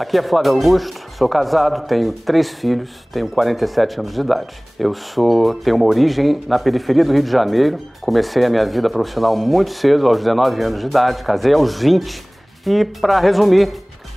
Aqui é Flávio Augusto, sou casado, tenho três filhos, tenho 47 anos de idade. Eu sou, tenho uma origem na periferia do Rio de Janeiro. Comecei a minha vida profissional muito cedo, aos 19 anos de idade, casei aos 20. E para resumir,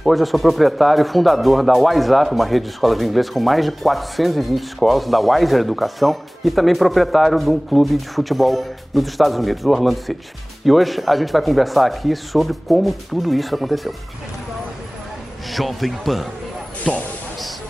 hoje eu sou proprietário e fundador da WiseUp, uma rede de escolas de inglês com mais de 420 escolas, da Wiser Educação, e também proprietário de um clube de futebol nos Estados Unidos, o Orlando City. E hoje a gente vai conversar aqui sobre como tudo isso aconteceu. Jovem Pan Talks.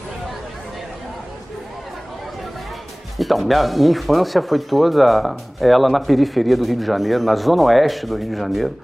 Então, minha, minha, infância foi toda ela na periferia do Rio de Janeiro, na zona oeste do Rio de Janeiro,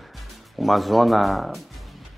uma zona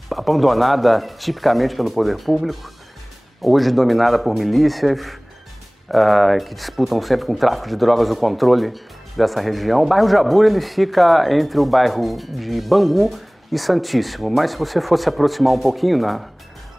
abandonada tipicamente pelo poder público, hoje dominada por milícias uh, que disputam sempre com o tráfico de drogas o controle dessa região. O bairro Jabur ele fica entre o bairro de Bangu e Santíssimo, mas se você fosse aproximar um pouquinho na,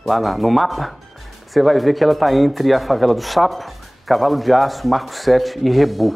lá na, no mapa, você vai ver que ela está entre a favela do Sapo, Cavalo de Aço, Marco 7 e Rebu.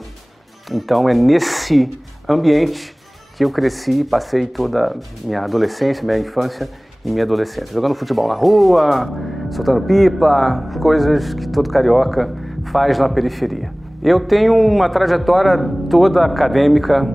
Então é nesse ambiente que eu cresci, passei toda a minha adolescência, minha infância e minha adolescência. Jogando futebol na rua, soltando pipa, coisas que todo carioca faz na periferia. Eu tenho uma trajetória toda acadêmica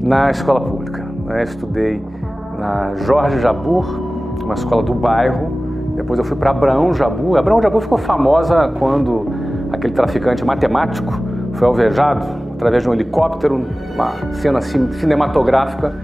na escola pública. Né? Estudei na Jorge Jabur, uma escola do bairro, depois eu fui para Abraão Jabu. Abraão Jabu ficou famosa quando aquele traficante matemático foi alvejado através de um helicóptero, uma cena cinematográfica,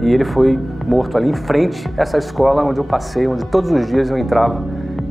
e ele foi morto ali em frente a essa escola onde eu passei, onde todos os dias eu entrava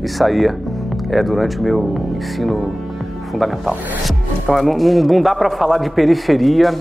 e saía é, durante o meu ensino fundamental. Então não, não dá para falar de periferia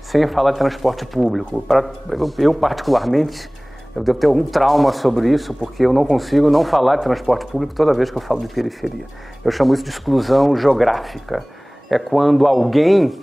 sem falar de transporte público. Pra, eu, eu particularmente eu devo ter algum trauma sobre isso, porque eu não consigo não falar de transporte público toda vez que eu falo de periferia. Eu chamo isso de exclusão geográfica. É quando alguém,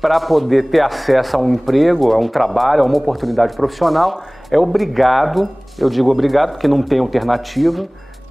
para poder ter acesso a um emprego, a um trabalho, a uma oportunidade profissional, é obrigado, eu digo obrigado porque não tem alternativa,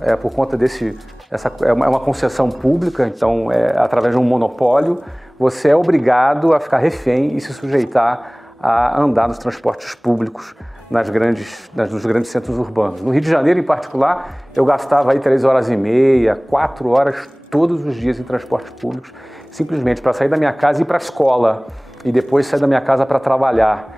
é, por conta desse. Essa, é uma é concessão pública, então, é, através de um monopólio, você é obrigado a ficar refém e se sujeitar a andar nos transportes públicos nas grandes, nas, nos grandes centros urbanos. No Rio de Janeiro, em particular, eu gastava aí três horas e meia, quatro horas todos os dias em transportes públicos, simplesmente para sair da minha casa e ir para a escola e depois sair da minha casa para trabalhar.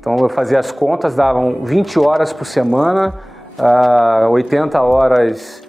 Então eu fazia as contas, davam 20 horas por semana, uh, 80 horas,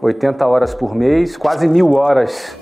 80 horas por mês, quase mil horas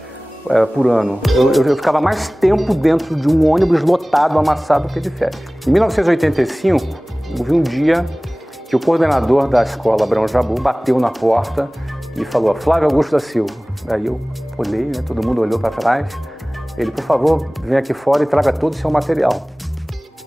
uh, por ano. Eu, eu, eu, ficava mais tempo dentro de um ônibus lotado, amassado, que de férias. Em 1985, Houve um dia que o coordenador da escola Abrão Jabu bateu na porta e falou: Flávio Augusto da Silva. Aí eu olhei, né, todo mundo olhou para trás. Ele, por favor, vem aqui fora e traga todo o seu material.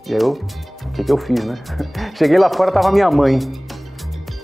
E aí eu, o que, que eu fiz, né? Cheguei lá fora, estava minha mãe.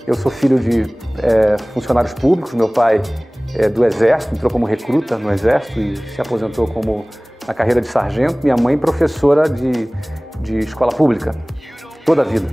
Eu sou filho de é, funcionários públicos, meu pai é do Exército, entrou como recruta no Exército e se aposentou como na carreira de sargento. Minha mãe, professora de, de escola pública toda a vida.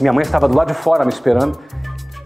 Minha mãe estava do lado de fora me esperando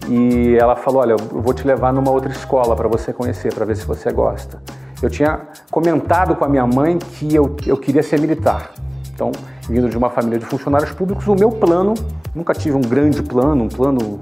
e ela falou: Olha, eu vou te levar numa outra escola para você conhecer, para ver se você gosta. Eu tinha comentado com a minha mãe que eu, eu queria ser militar. Então, vindo de uma família de funcionários públicos, o meu plano, nunca tive um grande plano, um plano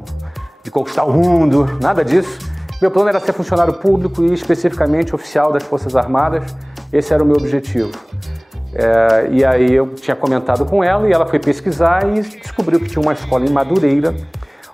de conquistar o mundo, nada disso. Meu plano era ser funcionário público e especificamente oficial das Forças Armadas. Esse era o meu objetivo. É, e aí eu tinha comentado com ela e ela foi pesquisar e descobriu que tinha uma escola em Madureira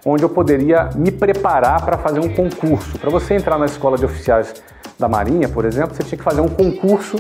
onde eu poderia me preparar para fazer um concurso. Para você entrar na escola de oficiais da Marinha, por exemplo, você tinha que fazer um concurso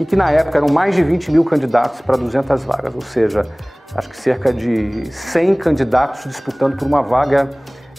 e que na época eram mais de 20 mil candidatos para 200 vagas, ou seja, acho que cerca de 100 candidatos disputando por uma vaga,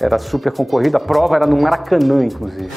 era super concorrida, a prova era no Maracanã, inclusive.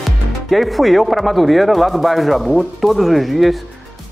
E aí fui eu para Madureira, lá do bairro Jabu, todos os dias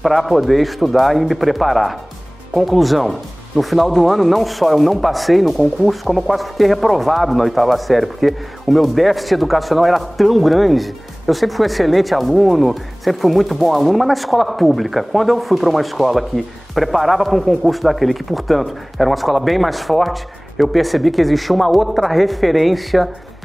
para poder estudar e me preparar. Conclusão: no final do ano, não só eu não passei no concurso, como eu quase fiquei reprovado na oitava série, porque o meu déficit educacional era tão grande. Eu sempre fui um excelente aluno, sempre fui muito bom aluno, mas na escola pública. Quando eu fui para uma escola que preparava para um concurso daquele, que portanto era uma escola bem mais forte, eu percebi que existia uma outra referência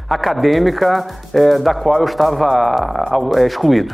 acadêmica é, da qual eu estava é, excluído.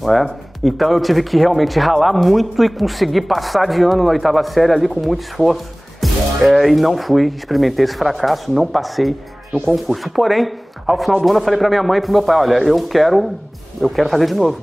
Não é? Então eu tive que realmente ralar muito e conseguir passar de ano na oitava série ali com muito esforço. É, e não fui, experimentei esse fracasso, não passei no concurso. Porém, ao final do ano eu falei para minha mãe e para meu pai, olha, eu quero, eu quero fazer de novo.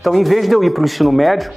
Então, em vez de eu ir para o ensino médio,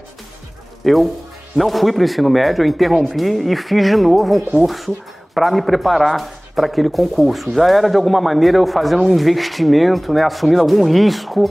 eu não fui para o ensino médio, eu interrompi e fiz de novo um curso para me preparar para aquele concurso. Já era de alguma maneira eu fazendo um investimento, né, assumindo algum risco.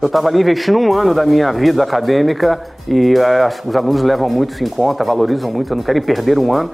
Eu estava ali investindo um ano da minha vida acadêmica e eh, os alunos levam muito isso em conta, valorizam muito, não quero perder um ano.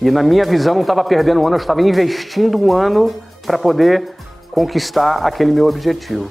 E na minha visão não estava perdendo um ano, eu estava investindo um ano para poder conquistar aquele meu objetivo.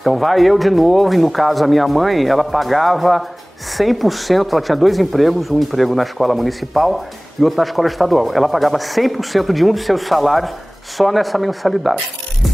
Então vai eu de novo, e no caso a minha mãe, ela pagava 100%, ela tinha dois empregos, um emprego na escola municipal e outro na escola estadual. Ela pagava 100% de um dos seus salários só nessa mensalidade.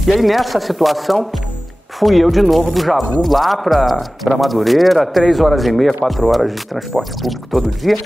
E aí nessa situação, fui eu de novo do Jabu lá para Madureira, três horas e meia, quatro horas de transporte público todo dia,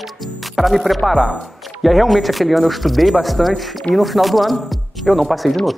para me preparar. E aí realmente aquele ano eu estudei bastante e no final do ano eu não passei de novo.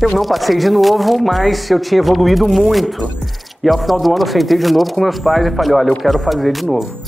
Eu não passei de novo, mas eu tinha evoluído muito. E ao final do ano eu sentei de novo com meus pais e falei: olha, eu quero fazer de novo.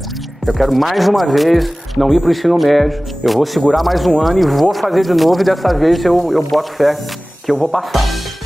Eu quero mais uma vez não ir para o ensino médio, eu vou segurar mais um ano e vou fazer de novo, e dessa vez eu, eu boto fé que eu vou passar.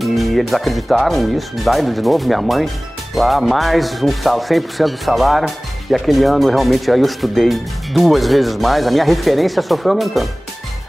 E eles acreditaram nisso, daí de novo, minha mãe, lá mais um salário, 100% do salário, e aquele ano realmente aí eu estudei duas vezes mais, a minha referência só foi aumentando.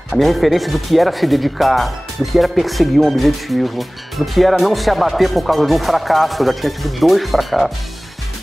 A minha referência do que era se dedicar, do que era perseguir um objetivo, do que era não se abater por causa de um fracasso. Eu já tinha tido dois fracassos.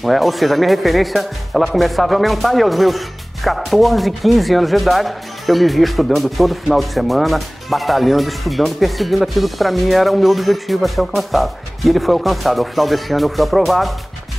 É? Ou seja, a minha referência ela começava a aumentar e aos meus 14, 15 anos de idade eu me via estudando todo final de semana, batalhando, estudando, perseguindo aquilo que para mim era o meu objetivo a ser alcançado. E ele foi alcançado. Ao final desse ano eu fui aprovado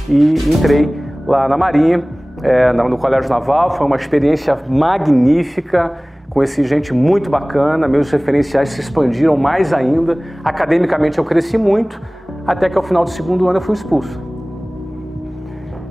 e entrei lá na Marinha, é, no Colégio Naval. Foi uma experiência magnífica Conheci gente muito bacana, meus referenciais se expandiram mais ainda. Academicamente eu cresci muito, até que ao final do segundo ano eu fui expulso.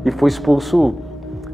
E fui expulso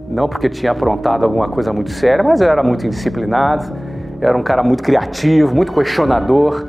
não porque tinha aprontado alguma coisa muito séria, mas eu era muito indisciplinado, era um cara muito criativo, muito questionador.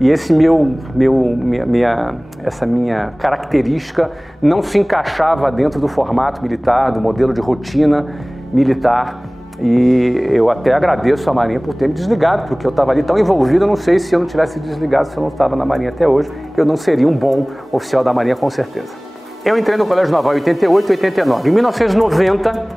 E esse meu, meu, minha, minha, essa minha característica não se encaixava dentro do formato militar, do modelo de rotina militar e eu até agradeço a Marinha por ter me desligado, porque eu estava ali tão envolvido, eu não sei se eu não tivesse desligado, se eu não estava na Marinha até hoje, eu não seria um bom oficial da Marinha com certeza. Eu entrei no Colégio Naval em 88 e 89. Em 1990,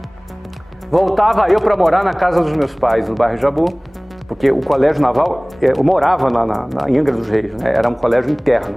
voltava eu para morar na casa dos meus pais, no bairro Jabu, porque o Colégio Naval, é, eu morava na, na, na Angra dos Reis, né? era um colégio interno.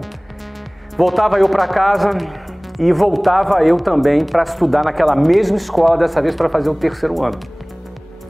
Voltava eu para casa e voltava eu também para estudar naquela mesma escola, dessa vez para fazer o terceiro ano.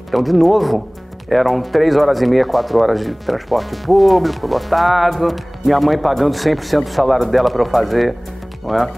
Então, de novo, eram três horas e meia, quatro horas de transporte público, lotado, minha mãe pagando 100% do salário dela para eu fazer, não é?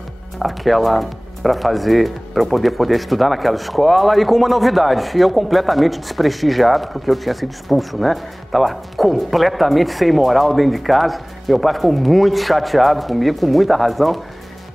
Aquela para fazer, para eu poder poder estudar naquela escola e com uma novidade, eu completamente desprestigiado porque eu tinha sido expulso, né? Tava completamente sem moral dentro de casa. Meu pai ficou muito chateado comigo, com muita razão,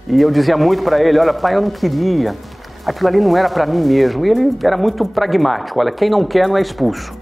e eu dizia muito para ele, olha, pai, eu não queria aquilo ali não era para mim mesmo. E ele era muito pragmático. Olha, quem não quer não é expulso.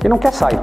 Quem não quer sai.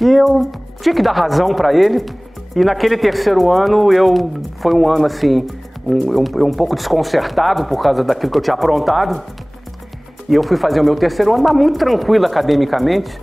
E eu tinha que dar razão para ele. E naquele terceiro ano eu foi um ano assim um, um, um pouco desconcertado por causa daquilo que eu tinha aprontado. E eu fui fazer o meu terceiro ano, mas muito tranquilo academicamente.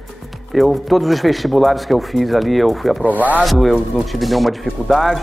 Eu, todos os vestibulares que eu fiz ali eu fui aprovado, eu não tive nenhuma dificuldade.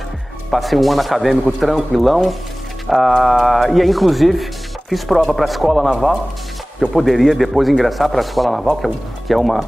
Passei um ano acadêmico tranquilão. Ah, e aí, inclusive, fiz prova para a escola naval, que eu poderia depois ingressar para a escola naval, que é, que é uma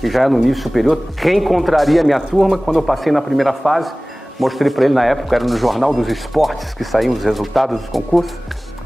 que já é no nível superior. Reencontraria a minha turma quando eu passei na primeira fase. Mostrei para ele na época, era no Jornal dos Esportes que saíam os resultados dos concursos,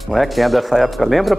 não é? Quem é dessa época lembra?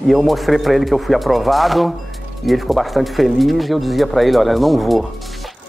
E eu mostrei para ele que eu fui aprovado e ele ficou bastante feliz e eu dizia para ele, olha, eu não vou,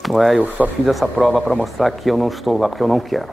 não é? Eu só fiz essa prova para mostrar que eu não estou lá porque eu não quero.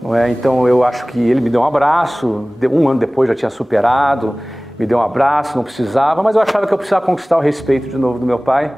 Não é? Então eu acho que ele me deu um abraço, um ano depois já tinha superado, me deu um abraço, não precisava, mas eu achava que eu precisava conquistar o respeito de novo do meu pai.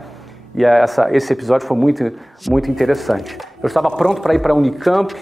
E essa, esse episódio foi muito, muito interessante. Eu estava pronto para ir para a Unicamp,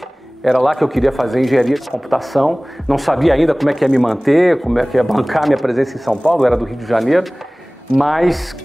era lá que eu queria fazer engenharia de computação, não sabia ainda como é que ia me manter, como é que ia bancar minha presença em São Paulo, era do Rio de Janeiro, mas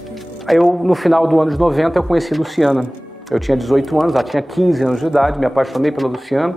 eu, no final do ano de 90, eu conheci Luciana. Eu tinha 18 anos, ela tinha 15 anos de idade, me apaixonei pela Luciana,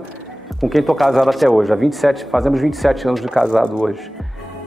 com quem estou casado até hoje. Há 27, fazemos 27 anos de casado hoje.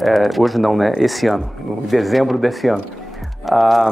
É, hoje não, né? Esse ano, em dezembro desse ano. Ah,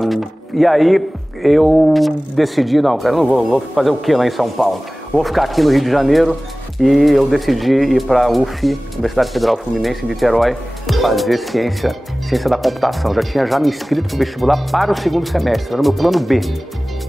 e aí eu decidi, não, cara, não vou, vou fazer o que lá em São Paulo? Vou ficar aqui no Rio de Janeiro e eu decidi ir para a UF, Universidade Federal Fluminense, em Niterói, fazer ciência, ciência da computação. Já tinha já me inscrito para o vestibular para o segundo semestre, era o meu plano B.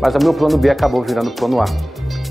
Mas o meu plano B acabou virando plano A.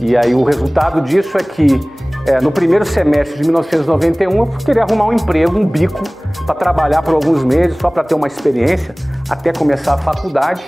E aí o resultado disso é que é, no primeiro semestre de 1991 eu queria arrumar um emprego, um bico, para trabalhar por alguns meses, só para ter uma experiência, até começar a faculdade.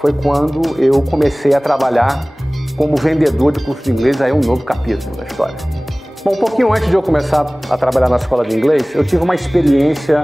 Foi quando eu comecei a trabalhar como vendedor de curso de inglês, aí é um novo capítulo da história. Bom, um pouquinho antes de eu começar a trabalhar na escola de inglês, eu tive uma experiência,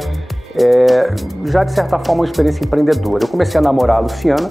é, já de certa forma, uma experiência empreendedora. Eu comecei a namorar a Luciana,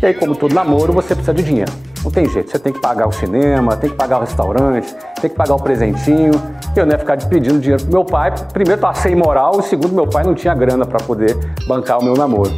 e aí, como todo namoro, você precisa de dinheiro. Não tem jeito, você tem que pagar o cinema, tem que pagar o restaurante, tem que pagar o presentinho. Eu não ia ficar pedindo dinheiro pro meu pai. Primeiro, estava sem moral, e segundo, meu pai não tinha grana para poder bancar o meu namoro.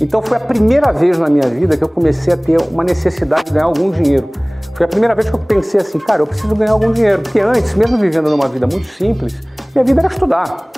Então, foi a primeira vez na minha vida que eu comecei a ter uma necessidade de ganhar algum dinheiro. Foi a primeira vez que eu pensei assim, cara, eu preciso ganhar algum dinheiro. Porque antes, mesmo vivendo numa vida muito simples, minha vida era estudar.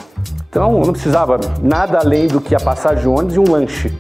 Então, eu não precisava nada além do que a passagem de ônibus e um lanche.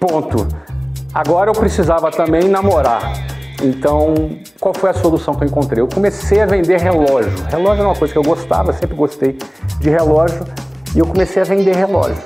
Ponto. Agora eu precisava também namorar. Então, qual foi a solução que eu encontrei? Eu comecei a vender relógio. Relógio era uma coisa que eu gostava, sempre gostei de relógio, e eu comecei a vender relógio.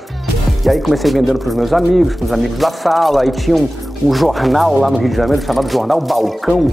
E aí comecei vendendo para os meus amigos, para os amigos da sala, e tinha um, um, jornal lá no Rio de Janeiro chamado Jornal Balcão,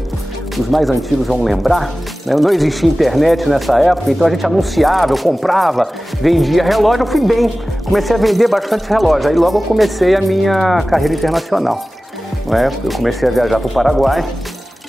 os mais antigos vão lembrar. Né? Não existia internet nessa época, então a gente anunciava, eu comprava, vendia relógio, eu fui bem. Comecei a vender bastante relógio, aí logo eu comecei a minha carreira internacional. É? Eu comecei a viajar para o Paraguai,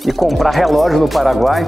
e comprar relógio no Paraguai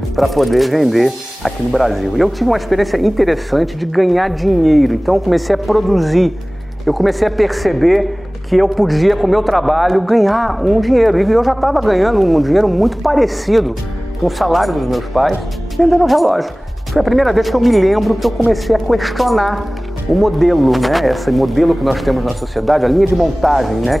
para poder vender aqui no Brasil. E eu tive uma experiência interessante de ganhar dinheiro. Então eu comecei a produzir, eu comecei a perceber que eu podia, com o meu trabalho, ganhar um dinheiro. E eu já estava ganhando um dinheiro muito parecido com o salário dos meus pais, vendendo relógio. Foi a primeira vez que eu me lembro que eu comecei a questionar o modelo, né? Esse modelo que nós temos na sociedade, a linha de montagem, né?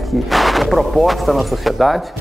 Que é proposta na sociedade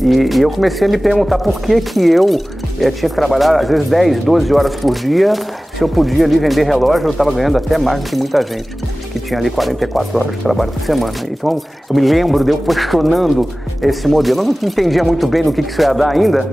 e, e, eu comecei a me perguntar por que, que eu é, tinha que trabalhar às vezes 10, 12 horas por dia, se eu podia ali vender relógio, eu estava ganhando até mais do que muita gente que tinha ali 44 horas de trabalho por semana. Então eu me lembro de eu questionando esse modelo. Eu não entendia muito bem no que, que isso ia dar ainda,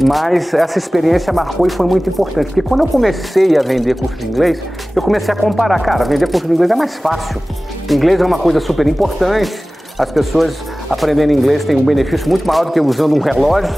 mas essa experiência marcou e foi muito importante. Porque quando eu comecei a vender curso de inglês, eu comecei a comparar. Cara, vender curso de inglês é mais fácil. Inglês é uma coisa super importante, as pessoas aprendendo inglês têm um benefício muito maior do que usando um relógio.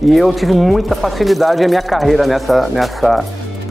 E eu tive muita facilidade a minha carreira nessa, nessa,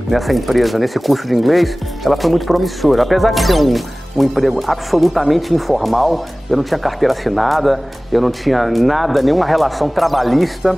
nessa empresa, nesse curso de inglês, ela foi muito promissora. Apesar de ser um, um emprego absolutamente informal, eu não tinha carteira assinada, eu não tinha nada, nenhuma relação trabalhista.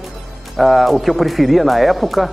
Uh, o que eu preferia na época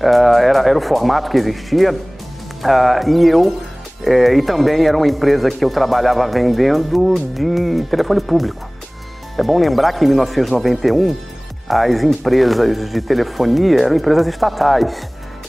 uh, era, era o formato que existia. Uh, e eu é, e também era uma empresa que eu trabalhava vendendo de telefone público. É bom lembrar que em 1991 as empresas de telefonia eram empresas estatais.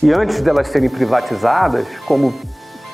E antes delas serem privatizadas, como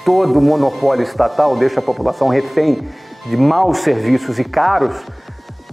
todo monopólio estatal deixa a população refém de maus serviços e caros,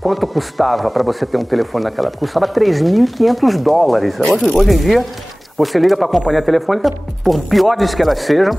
quanto custava para você ter um telefone naquela? Custava 3.500 dólares. Hoje, hoje em dia, você liga para a companhia telefônica, por piores que elas sejam,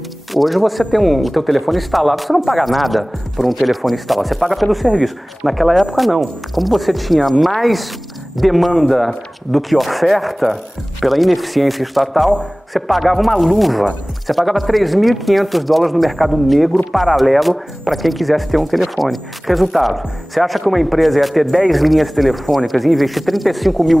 Hoje você tem um, o teu telefone instalado, você não paga nada por um telefone instalado, você paga pelo serviço. Naquela época não. Como você tinha mais demanda do que oferta pela ineficiência estatal, você pagava uma luva. Você pagava 3.500 dólares no mercado negro paralelo para quem quisesse ter um telefone. Resultado, você acha que uma empresa ia ter 10 linhas telefônicas e investir 35 mil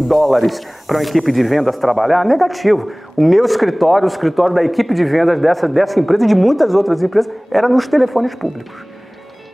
dólares para uma equipe de vendas trabalhar? Negativo. O meu escritório, o escritório da equipe de vendas dessa, dessa empresa e de muitas outras empresas, era nos telefones públicos.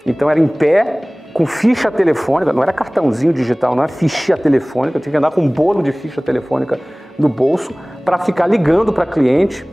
Então era em pé, com ficha telefônica, não era cartãozinho digital, não era ficha telefônica, eu tinha que andar com um bolo de ficha telefônica no bolso para ficar ligando para cliente,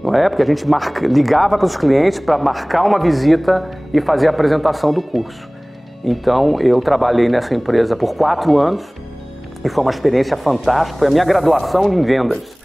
não é? Porque a gente marca, ligava para os clientes para marcar uma visita e fazer a apresentação do curso. Então eu trabalhei nessa empresa por quatro anos e foi uma experiência fantástica, foi a minha graduação em vendas.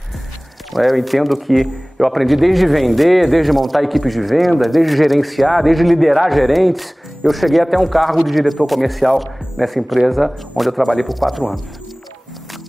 É? Eu entendo que eu aprendi desde vender, desde montar equipes de vendas, desde gerenciar, desde liderar gerentes eu cheguei até um cargo de diretor comercial nessa empresa, onde eu trabalhei por quatro anos.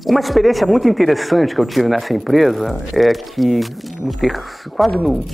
Uma experiência muito interessante que eu tive nessa empresa é que no ter, quase no,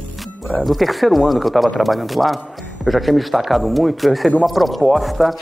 é, no terceiro ano que eu estava trabalhando lá, eu já tinha me destacado muito, eu recebi uma proposta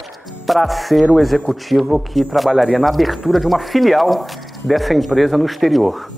para ser o executivo que trabalharia na abertura de uma filial dessa empresa no exterior.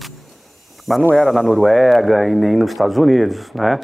Mas não era na Noruega e nem nos Estados Unidos, né?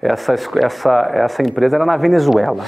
Essa, essa, essa empresa era na Venezuela.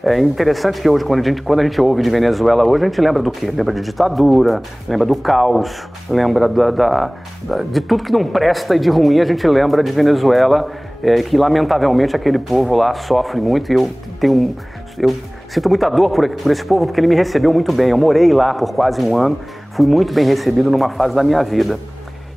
É interessante que hoje, quando a, gente, quando a gente ouve de Venezuela hoje, a gente lembra do quê? Lembra de ditadura, lembra do caos, lembra da, da, da, de tudo que não presta e de ruim a gente lembra de Venezuela, é, que lamentavelmente aquele povo lá sofre muito e eu tenho eu sinto muita dor por, por esse povo porque ele me recebeu muito bem. Eu morei lá por quase um ano, fui muito bem recebido numa fase da minha vida.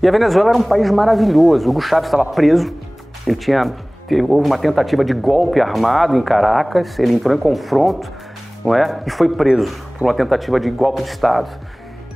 E a Venezuela era um país maravilhoso. Hugo Chávez estava preso, ele tinha houve uma tentativa de golpe armado em Caracas, ele entrou em confronto não é? e foi preso por uma tentativa de golpe de Estado.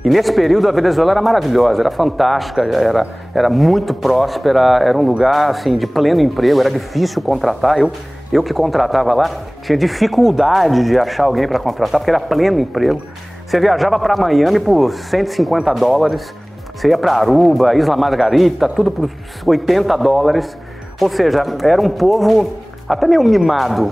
E nesse período a Venezuela era maravilhosa, era fantástica, era, era muito próspera, era um lugar assim, de pleno emprego, era difícil contratar. Eu, eu que contratava lá tinha dificuldade de achar alguém para contratar, porque era pleno emprego. Você viajava para Miami por 150 dólares, você ia para Aruba, Isla Margarita, tudo por 80 dólares. Ou seja, era um povo até meio mimado,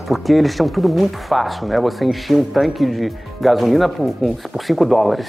porque eles tinham tudo muito fácil, né? Você enchia um tanque de gasolina por, por 5 dólares.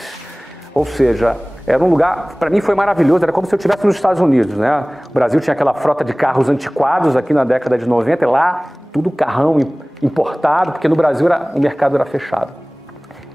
Ou seja, era um lugar, para mim foi maravilhoso, era como se eu estivesse nos Estados Unidos, né? O Brasil tinha aquela frota de carros antiquados aqui na década de 90, e lá tudo carrão importado, porque no Brasil era, o mercado era fechado.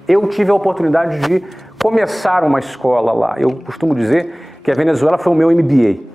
Eu tive a oportunidade de começar uma escola lá. Eu costumo dizer que a Venezuela foi o meu MBA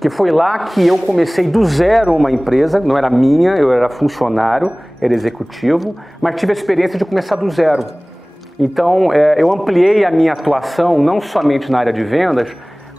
que foi lá que eu comecei do zero uma empresa, não era minha, eu era funcionário, era executivo, mas tive a experiência de começar do zero. Então, é, eu ampliei a minha atuação não somente na área de vendas,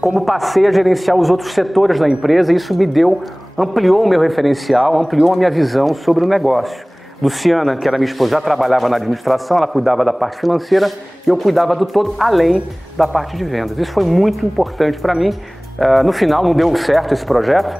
como passei a gerenciar os outros setores da empresa, e isso me deu, ampliou o meu referencial, ampliou a minha visão sobre o negócio. Luciana, que era minha esposa, já trabalhava na administração, ela cuidava da parte financeira e eu cuidava do todo, além da parte de vendas. Isso foi muito importante para mim, Uh, no final não deu certo esse projeto.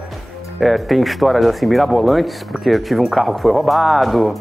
É, tem histórias assim mirabolantes, porque eu tive um carro que foi roubado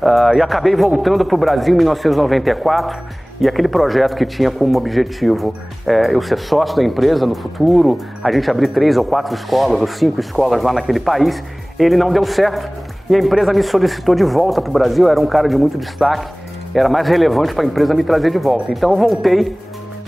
uh, e acabei voltando para o Brasil em 1994 e aquele projeto que tinha como objetivo é, eu ser sócio da empresa no futuro, a gente abrir três ou quatro escolas ou cinco escolas lá naquele país, ele não deu certo e a empresa me solicitou de volta para o Brasil. Era um cara de muito destaque, era mais relevante para a empresa me trazer de volta. Então eu voltei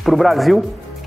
para o Brasil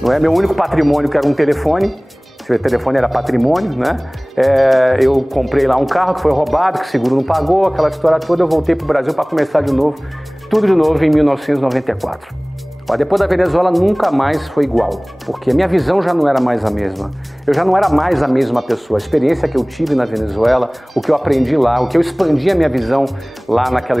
não é? Meu único patrimônio que era um telefone, o telefone era patrimônio, né? É, eu comprei lá um carro que foi roubado, que o seguro não pagou, aquela história toda. Eu voltei para o Brasil para começar de novo, tudo de novo em 1994. Depois da Venezuela nunca mais foi igual, porque a minha visão já não era mais a mesma. Eu já não era mais a mesma pessoa. A experiência que eu tive na Venezuela, o que eu aprendi lá, o que eu expandi a minha visão lá naquela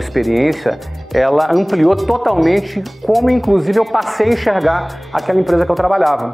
experiência, ela ampliou totalmente como, inclusive, eu passei a enxergar aquela empresa que eu trabalhava.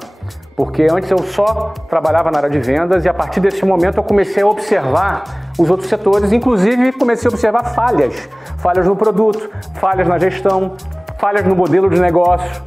Porque antes eu só trabalhava na área de vendas e a partir desse momento eu comecei a observar os outros setores, inclusive comecei a observar falhas, falhas no produto, falhas na gestão, falhas no modelo de negócio,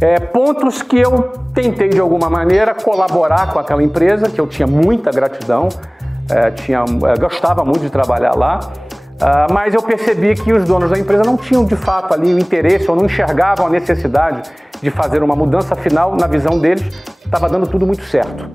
é, pontos que eu tentei de alguma maneira colaborar com aquela empresa, que eu tinha muita gratidão, é, tinha, é, gostava muito de trabalhar lá, uh, mas eu percebi que os donos da empresa não tinham de fato ali o interesse ou não enxergavam a necessidade de fazer uma mudança final na visão deles, estava dando tudo muito certo.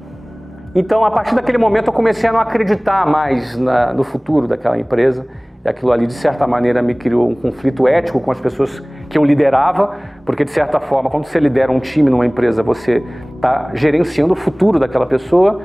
Então, a partir daquele momento, eu comecei a não acreditar mais na, no futuro daquela empresa aquilo ali, de certa maneira, me criou um conflito ético com as pessoas que eu liderava, porque, de certa forma, quando você lidera um time numa empresa, você está gerenciando o futuro daquela pessoa.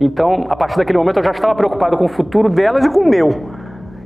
Então, a partir daquele momento, eu já estava preocupado com o futuro delas e com o meu.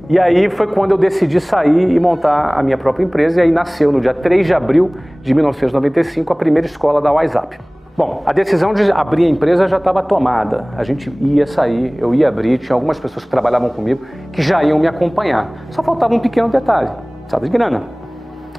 E aí foi quando eu decidi sair e montar a minha própria empresa, e aí nasceu, no dia 3 de abril de 1995, a primeira escola da WhatsApp. Bom, a decisão de abrir a empresa já estava tomada. A gente ia sair, eu ia abrir, tinha algumas pessoas que trabalhavam comigo que já iam me acompanhar. Só faltava um pequeno detalhe, sabe de grana.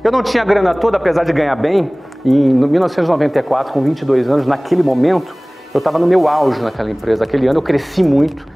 Eu não tinha grana toda, apesar de ganhar bem. Em 1994, com 22 anos, naquele momento, eu estava no meu auge naquela empresa. Aquele ano eu cresci muito.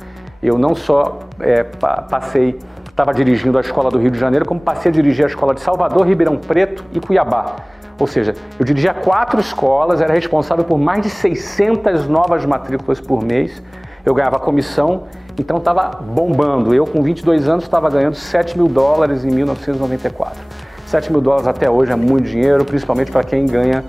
Eu não só é, passei, estava dirigindo a escola do Rio de Janeiro, como passei a dirigir a escola de Salvador, Ribeirão Preto e Cuiabá. Ou seja, eu dirigia quatro escolas, era responsável por mais de 600 novas matrículas por mês. Eu ganhava comissão, então estava bombando. Eu, com 22 anos, estava ganhando 7 mil dólares em 1994. 7 mil dólares até hoje é muito dinheiro, principalmente para quem ganha,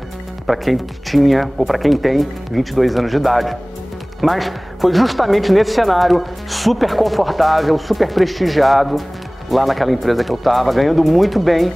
para quem tinha ou para quem tem 22 anos de idade. Mas foi justamente nesse cenário super confortável, super prestigiado, lá naquela empresa que eu estava, ganhando muito bem,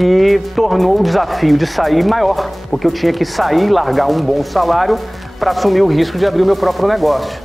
que tornou o desafio de sair maior, porque eu tinha que sair, largar um bom salário para assumir o risco de abrir o meu próprio negócio.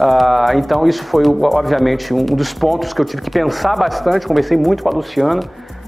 Ah, então isso foi, obviamente, um dos pontos que eu tive que pensar bastante, conversei muito com a Luciana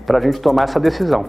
para a gente tomar essa decisão.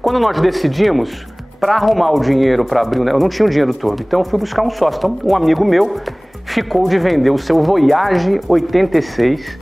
Quando nós decidimos, para arrumar o dinheiro para abrir o negócio, eu não tinha o dinheiro todo, então eu fui buscar um sócio. Então um amigo meu ficou de vender o seu Voyage 86,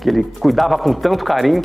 que ele cuidava com tanto carinho,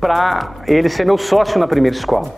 para ele ser meu sócio na primeira escola.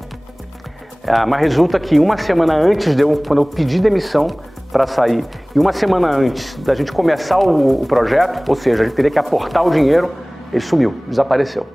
Ah, mas resulta que uma semana antes de eu, quando eu pedi demissão para sair, e uma semana antes da gente começar o, o, projeto, ou seja, a gente teria que aportar o dinheiro, ele sumiu, desapareceu.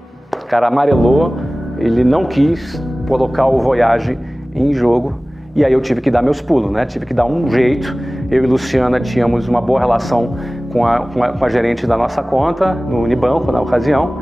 O cara amarelou, ele não quis colocar o Voyage em jogo, e aí eu tive que dar meus pulos, né? Tive que dar um jeito. Eu e Luciana tínhamos uma boa relação com a, com a, com a gerente da nossa conta, no Unibanco, na ocasião,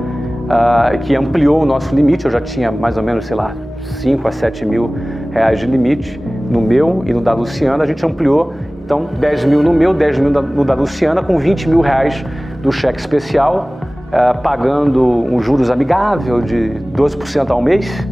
uh, que ampliou o nosso limite. Eu já tinha mais ou menos, sei lá, 5 a 7 mil reais de limite no meu e no da Luciana. A gente ampliou, então, 10 mil no meu, 10 mil no da Luciana, com 20 mil reais do cheque especial, uh, pagando um juros amigável de 12% ao mês.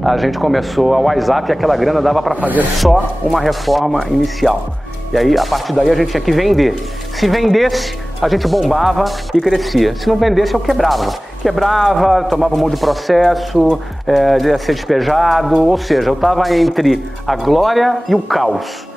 A gente começou a WhatsApp e aquela grana dava para fazer só uma reforma inicial. E aí, a partir daí, a gente tinha que vender. Se vendesse, a gente bombava e crescia. Se não vendesse, eu quebrava. Quebrava, tomava um monte de processo, é, ia ser despejado, ou seja, eu estava entre a glória e o caos.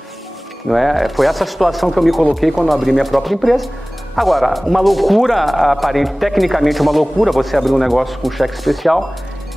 Não é? Foi essa situação que eu me coloquei quando abri minha própria empresa. Agora, uma loucura, aparente, tecnicamente uma loucura você abrir um negócio com cheque especial.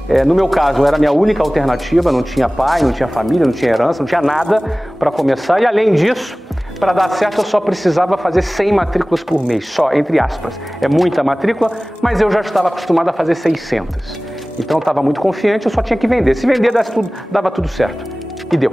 É, no meu caso, era a minha única alternativa, não tinha pai, não tinha família, não tinha herança, não tinha nada para começar. E além disso, para dar certo, eu só precisava fazer 100 matrículas por mês, só, entre aspas. É muita matrícula, mas eu já estava acostumado a fazer 600. Então eu estava muito confiante, eu só tinha que vender. Se vender, tudo, dava tudo certo. E deu.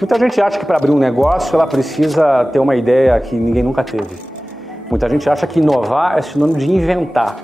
Muita gente acha que para abrir um negócio ela precisa ter uma ideia que ninguém nunca teve. Muita gente acha que inovar é sinônimo de inventar.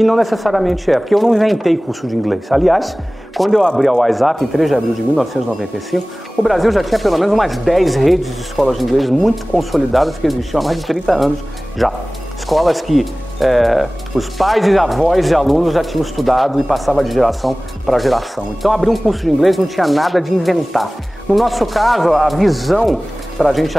E não necessariamente é, porque eu não inventei curso de inglês. Aliás, quando eu abri a WhatsApp em 3 de abril de 1995, o Brasil já tinha pelo menos umas 10 redes de escolas de inglês muito consolidadas que existiam há mais de 30 anos já. Escolas que é, os pais e avós de alunos já tinham estudado e passava de geração para geração. Então, abrir um curso de inglês não tinha nada de inventar. No nosso caso, a visão para a gente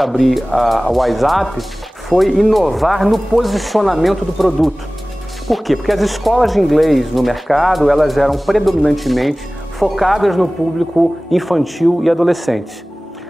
abrir a WhatsApp foi inovar no posicionamento do produto. Por quê? Porque as escolas de inglês no mercado, elas eram predominantemente focadas no público infantil e adolescente.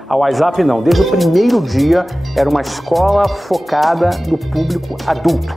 A WhatsApp não, desde o primeiro dia era uma escola focada no público adulto.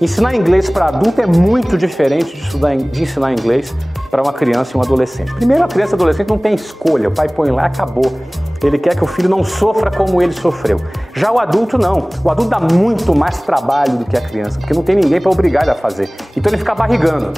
Ensinar inglês para adulto é muito diferente de, estudar, de ensinar inglês para uma criança e um adolescente. Primeiro, a criança e adolescente não tem escolha, o pai põe lá, acabou. Ele quer que o filho não sofra como ele sofreu. Já o adulto não. O adulto dá muito mais trabalho do que a criança, porque não tem ninguém para obrigar ele a fazer. Então ele fica barrigando.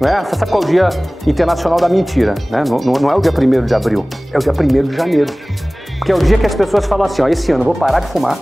Não é? Você sabe qual é o dia internacional da mentira? Né? Não, não é o dia 1 de abril, é o dia 1 de janeiro. Porque é o dia que as pessoas falam assim: ó, esse ano eu vou parar de fumar,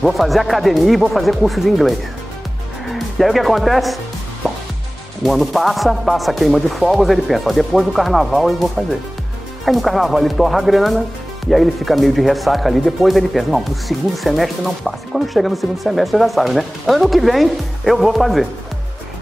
vou fazer academia e vou fazer curso de inglês. E aí o que acontece? O ano passa, passa a queima de fogos, ele pensa: ó, depois do carnaval eu vou fazer. Aí no carnaval ele torra a grana, e aí ele fica meio de ressaca ali, depois ele pensa, não, no segundo semestre não passa. E quando chega no segundo semestre, você já sabe, né? Ano que vem eu vou fazer.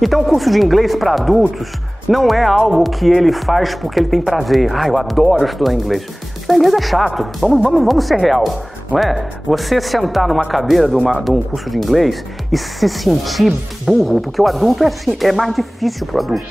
Então o curso de inglês para adultos não é algo que ele faz porque ele tem prazer. Ah, eu adoro estudar inglês. Estudar inglês é chato, vamos, vamos, vamos ser real, não é? Você sentar numa cadeira de, uma, de um curso de inglês e se sentir burro, porque o adulto é, assim, é mais difícil para o adulto.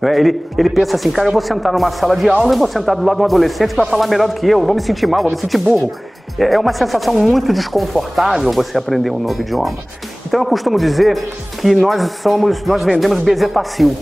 Né? Ele, ele pensa assim, cara, eu vou sentar numa sala de aula e vou sentar do lado de um adolescente que vai falar melhor do que eu, vou me sentir mal, vou me sentir burro. É, é uma sensação muito desconfortável você aprender um novo idioma. Então eu costumo dizer que nós somos, nós vendemos bezetacil.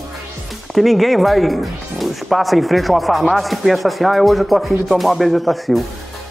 Que ninguém vai, passa em frente a uma farmácia e pensa assim, ah, hoje eu tô afim de tomar uma bezetacil.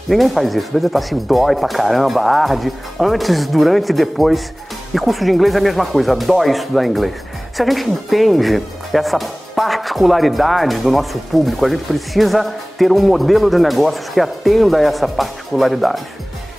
Ninguém faz isso. Bezetacil dói pra caramba, arde, antes, durante e depois. E curso de inglês é a mesma coisa, dói estudar inglês. Se a gente entende essa particularidade do nosso público, a gente precisa ter um modelo de negócios que atenda a essa particularidade.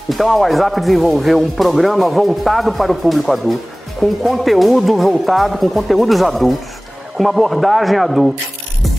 Então a WhatsApp desenvolveu um programa voltado para o público adulto, com conteúdo voltado, com conteúdos adultos, com uma abordagem adulto,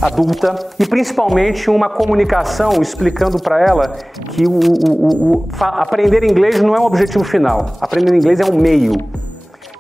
adulta e principalmente uma comunicação explicando para ela que o, o, o, aprender inglês não é um objetivo final, aprender inglês é um meio.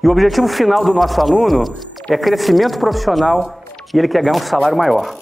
E o objetivo final do nosso aluno é crescimento profissional e ele quer ganhar um salário maior.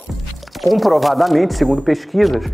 Comprovadamente, segundo pesquisas,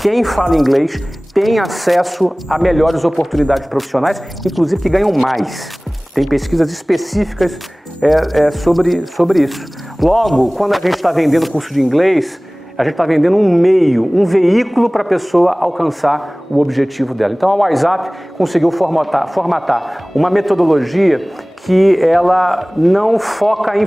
quem fala inglês tem acesso a melhores oportunidades profissionais, inclusive que ganham mais. Tem pesquisas específicas é, é, sobre, sobre isso. Logo, quando a gente está vendendo curso de inglês, a gente está vendendo um meio, um veículo para a pessoa alcançar o objetivo dela. Então a WhatsApp conseguiu formatar, formatar uma metodologia que ela não foca em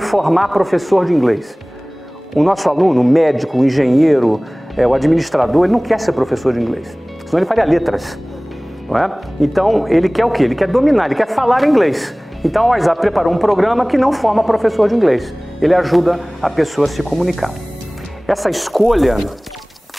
formar professor de inglês. O nosso aluno, médico, engenheiro, é, o administrador, ele não quer ser professor de inglês, senão ele faria letras. É? Então ele quer o quê? Ele quer dominar, ele quer falar inglês. Então a WhatsApp preparou um programa que não forma professor de inglês. Ele ajuda a pessoa a se comunicar. Essa escolha,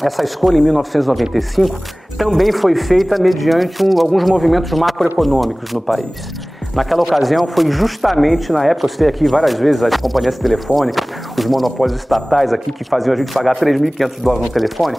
essa escolha em 1995 também foi feita mediante um, alguns movimentos macroeconômicos no país. Naquela ocasião foi justamente na época, eu citei aqui várias vezes as companhias telefônicas, os monopólios estatais aqui que faziam a gente pagar 3.500 dólares no telefone.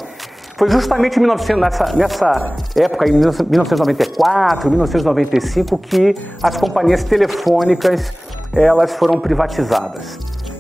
Foi justamente 1900, nessa, nessa época, em 1994, 1995, que as companhias telefônicas elas foram privatizadas.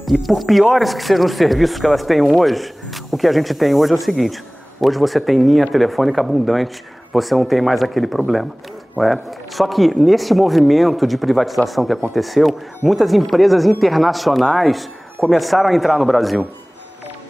E por piores que sejam os serviços que elas tenham hoje, o que a gente tem hoje é o seguinte: hoje você tem linha telefônica abundante, você não tem mais aquele problema. É? Só que nesse movimento de privatização que aconteceu, muitas empresas internacionais começaram a entrar no Brasil.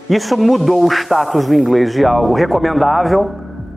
Isso mudou o status do inglês de algo recomendável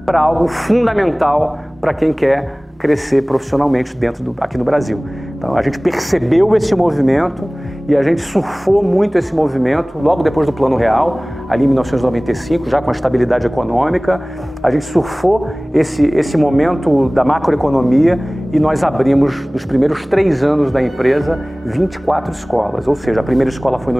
para algo fundamental para quem quer crescer profissionalmente dentro do, aqui no Brasil. Então a gente percebeu esse movimento e a gente surfou muito esse movimento logo depois do Plano Real, ali em 1995, já com a estabilidade econômica. A gente surfou esse, esse momento da macroeconomia e nós abrimos, nos primeiros três anos da empresa, 24 escolas. Ou seja, a primeira escola foi no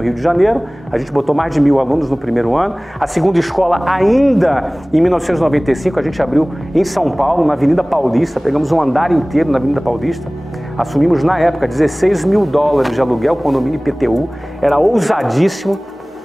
Rio de Janeiro, a gente botou mais de mil alunos no primeiro ano. A segunda escola, ainda em 1995, a gente abriu em São Paulo, na Avenida Paulista, pegamos um andar inteiro na Avenida Paulista. Assumimos na época 16 mil dólares de aluguel, condomínio IPTU, era ousadíssimo.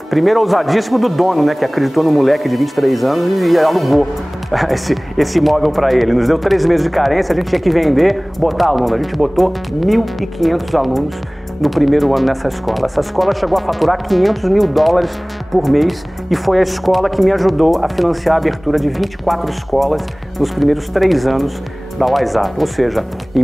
Primeiro ousadíssimo do dono, né, que acreditou no moleque de 23 anos e alugou esse, esse imóvel para ele. Nos deu três meses de carência, a gente tinha que vender, botar aluno. A gente botou 1.500 alunos no primeiro ano nessa escola. Essa escola chegou a faturar 500 mil dólares por mês e foi a escola que me ajudou a financiar a abertura de 24 escolas nos primeiros três anos da WhatsApp. Ou seja, em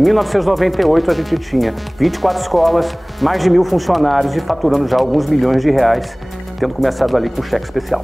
1998 a gente tinha 24 escolas, mais de mil funcionários e faturando já alguns milhões de reais, tendo começado ali com cheque especial.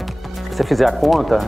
Se você fizer a conta,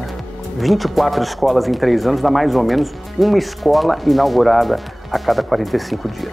24 escolas em três anos dá mais ou menos uma escola inaugurada a cada 45 dias.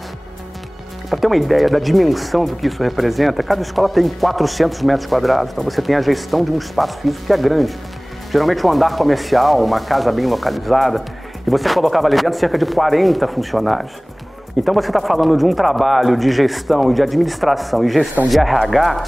Para ter uma ideia da dimensão do que isso representa, cada escola tem 400 metros quadrados, então você tem a gestão de um espaço físico que é grande. Geralmente um andar comercial, uma casa bem localizada, e você colocava ali dentro cerca de 40 funcionários. Então você está falando de um trabalho de gestão, de administração e gestão de RH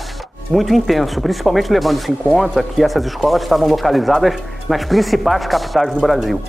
muito intenso, principalmente levando-se em conta que essas escolas estavam localizadas nas principais capitais do Brasil.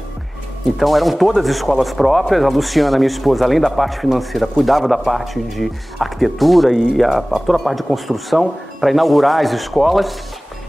Então eram todas escolas próprias. A Luciana, minha esposa, além da parte financeira, cuidava da parte de arquitetura e a, a toda a parte de construção para inaugurar as escolas.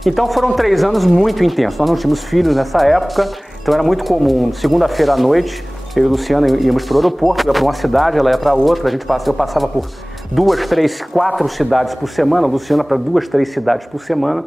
Então foram três anos muito intensos. Nós não tínhamos filhos nessa época então era muito comum, segunda-feira à noite, eu e a Luciana íamos para o aeroporto, ia para uma cidade, ela ia para outra, a gente eu passava por duas, três, quatro cidades por semana, a Luciana para duas, três cidades por semana,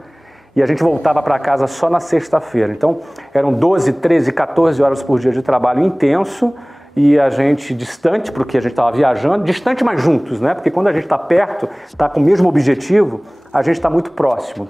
e a gente voltava para casa só na sexta-feira. Então eram 12, 13, 14 horas por dia de trabalho intenso, e a gente distante, porque a gente estava viajando, distante, mas juntos, né? Porque quando a gente está perto, está com o mesmo objetivo, a gente está muito próximo.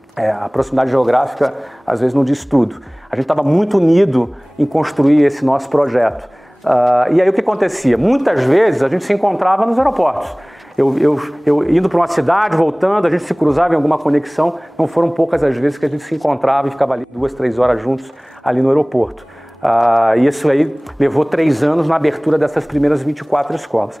É, a proximidade geográfica às vezes não diz tudo. A gente estava muito unido em construir esse nosso projeto. Uh, e aí o que acontecia? Muitas vezes a gente se encontrava nos aeroportos. Eu, eu, eu indo para uma cidade, voltando, a gente se cruzava em alguma conexão. Não foram poucas as vezes que a gente se encontrava e ficava ali duas, três horas juntos ali no aeroporto. Uh, e isso aí levou três anos na abertura dessas primeiras 24 escolas.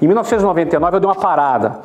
Em 1999 eu dei uma parada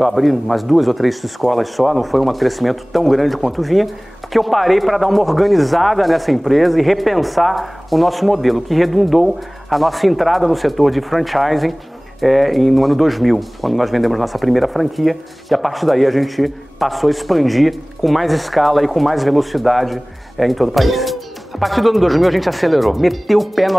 eu abri umas duas ou três escolas só, não foi um crescimento tão grande quanto vinha, porque eu parei para dar uma organizada nessa empresa e repensar o nosso modelo, que redundou a nossa entrada no setor de franchising é, no ano 2000, quando nós vendemos nossa primeira franquia, e a partir daí a gente passou a expandir com mais escala e com mais velocidade é, em todo o país. A partir do ano 2000 a gente acelerou, meteu o pé no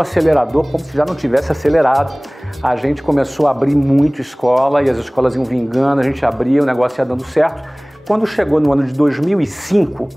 acelerador como se já não tivesse acelerado a gente começou a abrir muito escola e as escolas iam vingando, a gente abria, o negócio ia dando certo. Quando chegou no ano de 2005,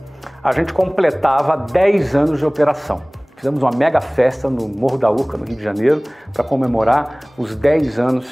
a gente completava 10 anos de operação. Fizemos uma mega festa no Morro da Urca, no Rio de Janeiro, para comemorar os 10 anos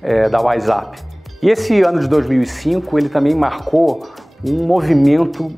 é, da WhatsApp. E esse ano de 2005 ele também marcou um movimento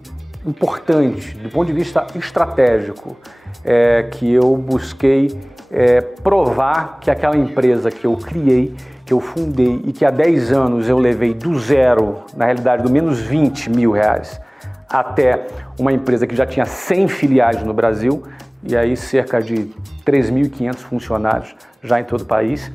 importante do ponto de vista estratégico, é, que eu busquei é, provar que aquela empresa que eu criei, que eu fundei e que há 10 anos eu levei do zero, na realidade do menos 20 mil reais, até uma empresa que já tinha 100 filiais no Brasil e aí cerca de 3.500 funcionários já em todo o país.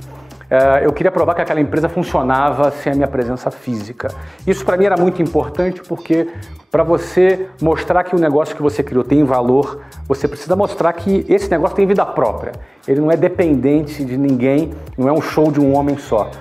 É, eu queria provar que aquela empresa funcionava sem a minha presença física. Isso para mim era muito importante porque para você mostrar que o negócio que você criou tem valor, você precisa mostrar que esse negócio tem vida própria. Ele não é dependente de ninguém, não é um show de um homem só.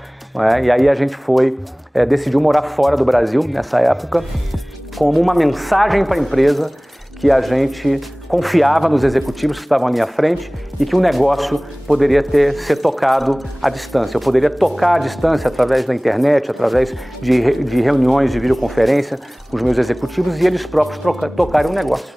É? E aí a gente foi, é, decidiu morar fora do Brasil nessa época, como uma mensagem para a empresa que a gente confiava nos executivos que estavam ali à frente e que o negócio poderia ter ser tocado à distância. Eu poderia tocar à distância através da internet, através de, de reuniões de videoconferência com os meus executivos e eles próprios troca, tocarem o um negócio.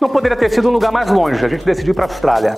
Não poderia ter sido um lugar mais longe, a gente decidiu para a Austrália.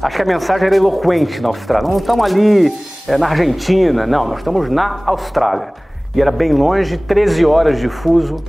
Acho que a mensagem era eloquente na Austrália. Não estamos ali é, na Argentina, não, nós estamos na Austrália. E era bem longe, 13 horas de fuso,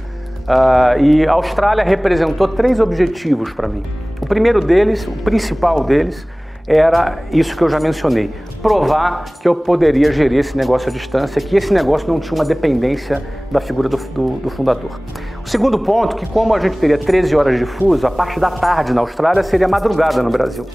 Uh, e a Austrália representou três objetivos para mim. O primeiro deles, o principal deles, era isso que eu já mencionei: provar que eu poderia gerir esse negócio à distância, que esse negócio não tinha uma dependência da figura do, do, do, fundador. O segundo ponto, que como a gente teria 13 horas de fuso, a parte da tarde na Austrália seria madrugada no Brasil.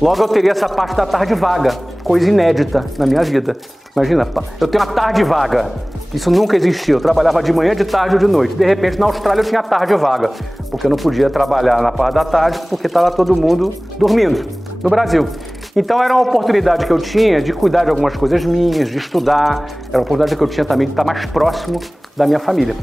Logo eu teria essa parte da tarde vaga, coisa inédita na minha vida. Imagina, eu tenho uma tarde vaga. Isso nunca existiu. Eu trabalhava de manhã, de tarde ou de noite. De repente, na Austrália, eu tinha tarde vaga, porque eu não podia trabalhar na parte da tarde, porque estava todo mundo dormindo no Brasil. Então era uma oportunidade que eu tinha de cuidar de algumas coisas minhas, de estudar, era uma oportunidade que eu tinha também de estar mais próximo da minha família.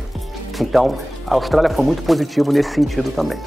Então a Austrália foi muito positivo nesse sentido também.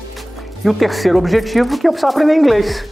E o terceiro objetivo que eu precisava aprender inglês.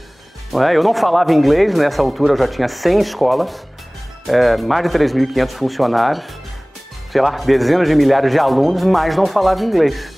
É? Eu não falava inglês, nessa altura eu já tinha 100 escolas, é, mais de 3.500 funcionários, sei lá, dezenas de milhares de alunos, mas não falava inglês.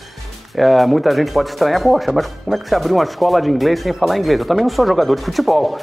É, muita gente pode estranhar, poxa, mas como é que você abriu uma escola de inglês sem falar inglês? Eu também não sou jogador de futebol,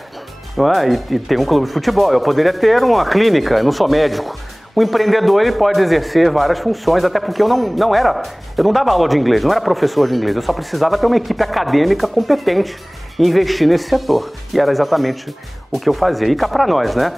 não é? E, e um clube de futebol. Eu poderia ter uma clínica, não sou médico. O empreendedor ele pode exercer várias funções, até porque eu não, não era, eu não dava aula de inglês, não era professor de inglês, eu só precisava ter uma equipe acadêmica competente e investir nesse setor. E era exatamente o que eu fazia. E cá para nós, né?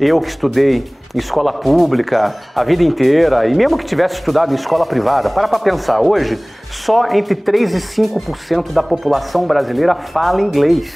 Eu que estudei em escola pública a vida inteira, e mesmo que tivesse estudado em escola privada, para para pensar, hoje só entre 3 e 5% da população brasileira fala inglês.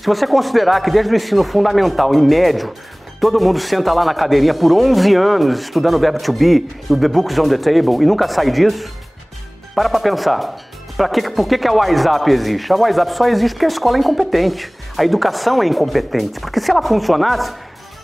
Se você considerar que desde o ensino fundamental e médio, todo mundo senta lá na cadeirinha por 11 anos estudando o verbo to be e o the books on the table e nunca sai disso, para para pensar. Pra que, por que, que a WhatsApp existe? A WhatsApp só existe porque a escola é incompetente. A educação é incompetente. Porque se ela funcionasse,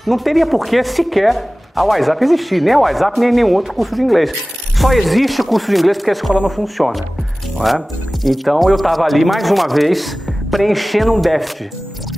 não teria por que sequer a WhatsApp existir, nem a WhatsApp, nem nenhum outro curso de inglês. Só existe curso de inglês porque a escola não funciona. Não é? Então eu estava ali mais uma vez preenchendo um déficit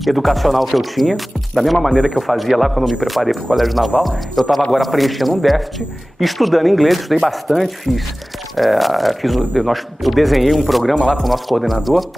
educacional que eu tinha, da mesma maneira que eu fazia lá quando me preparei para o Colégio Naval, eu estava agora preenchendo um déficit, estudando inglês, estudei bastante, fiz, é, fiz eu, eu desenhei um programa lá com o nosso coordenador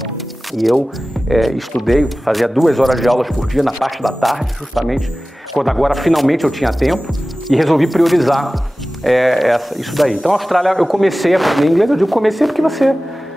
e eu é, estudei, fazia duas horas de aulas por dia na parte da tarde, justamente quando agora finalmente eu tinha tempo e resolvi priorizar é, essa, isso daí. Então, a Austrália, eu comecei a aprender inglês. Eu digo comecei porque você.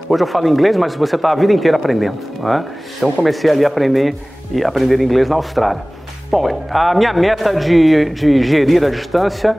Hoje eu falo inglês, mas você está a vida inteira aprendendo. É? Então, comecei ali a aprender, e aprender inglês na Austrália. Bom, a minha meta de, de gerir a distância,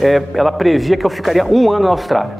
é, ela previa que eu ficaria um ano na Austrália.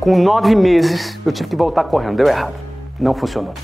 Com nove meses, eu tive que voltar correndo. Deu errado. Não funcionou.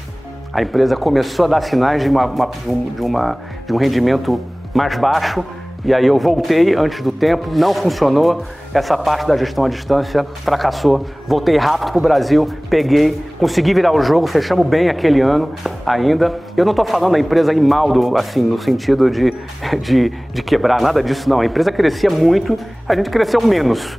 A empresa começou a dar sinais de, uma, uma, de, uma, de um rendimento mais baixo e aí eu voltei antes do tempo, não funcionou, essa parte da gestão à distância fracassou. Voltei rápido para o Brasil, peguei, consegui virar o jogo, fechamos bem aquele ano ainda. Eu não estou falando da empresa ir mal, do, assim, no sentido de, de, de quebrar, nada disso não. A empresa crescia muito, a gente cresceu menos.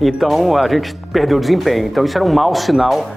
Então a gente perdeu desempenho. Então isso era um mau sinal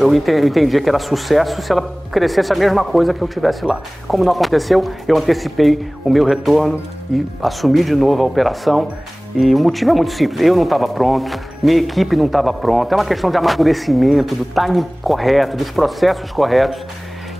eu entendia que era sucesso se ela crescesse a mesma coisa que eu tivesse lá. Como não aconteceu, eu antecipei o meu retorno e assumi de novo a operação E o motivo é muito simples. Eu não estava pronto, minha equipe não estava pronta. É uma questão de amadurecimento, do timing correto, dos processos corretos.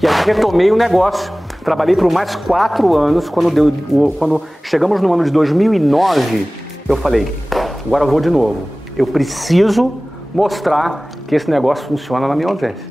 E aí retomei o negócio. Trabalhei por mais quatro anos. Quando, deu, quando chegamos no ano de 2009, eu falei: agora eu vou de novo. Eu preciso mostrar que esse negócio funciona na minha ausência.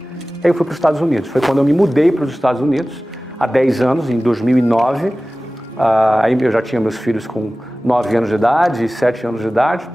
Aí eu fui para os Estados Unidos. Foi quando eu me mudei para os Estados Unidos, há 10 anos, em 2009. Ah, aí eu já tinha meus filhos com 9 anos de idade e 7 anos de idade.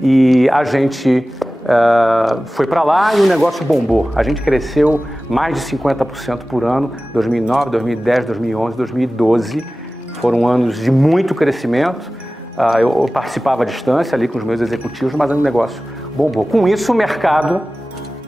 E a gente uh, foi para lá e o negócio bombou. A gente cresceu mais de 50% por ano, 2009, 2010, 2011, 2012. Foram anos de muito crescimento. Uh, eu, eu, participava à distância ali com os meus executivos, mas o negócio bombou. Com isso, o mercado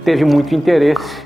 teve muito interesse.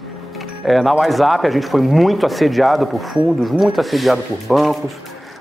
É, na WhatsApp, a gente foi muito assediado por fundos, muito assediado por bancos,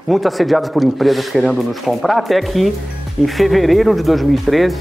muito assediados por empresas querendo nos comprar, até que em fevereiro de 2013,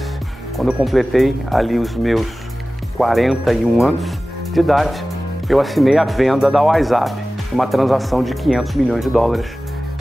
quando eu completei ali os meus 41 anos de idade, eu assinei a venda da WhatsApp, uma transação de 500 milhões de dólares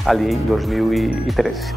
ali em 2013.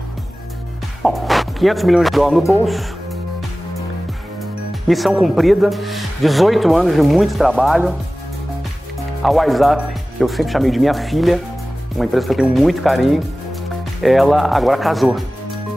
Bom, 500 milhões de dólares no bolso, missão cumprida, 18 anos de muito trabalho. A WhatsApp, que eu sempre chamei de minha filha, uma empresa que eu tenho muito carinho, ela agora casou.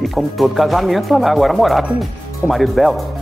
E como todo casamento, ela vai agora morar com, o marido dela.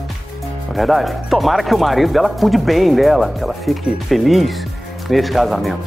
Não é verdade? Tomara que o marido dela cuide bem dela, que ela fique feliz nesse casamento.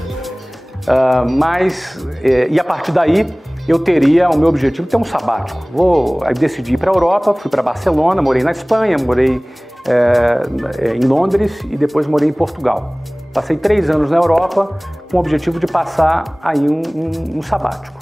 Uh, mas, eh, e a partir daí, eu teria o meu objetivo ter um sabático. Vou aí decidi ir para a Europa, fui para Barcelona, morei na Espanha, morei é, em Londres e depois morei em Portugal. Passei três anos na Europa com o objetivo de passar aí um, um, um sabático.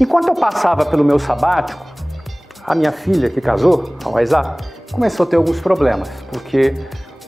Enquanto eu passava pelo meu sabático, a minha filha, que casou, a Waisa, começou a ter alguns problemas, porque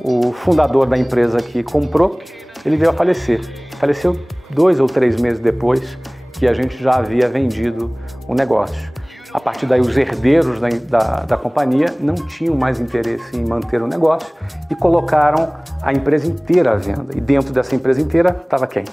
o fundador da empresa que comprou, ele veio a falecer. Faleceu dois ou três meses depois que a gente já havia vendido o negócio. A partir daí, os herdeiros da, da, da, companhia não tinham mais interesse em manter o negócio e colocaram a empresa inteira à venda. E dentro dessa empresa inteira estava quem?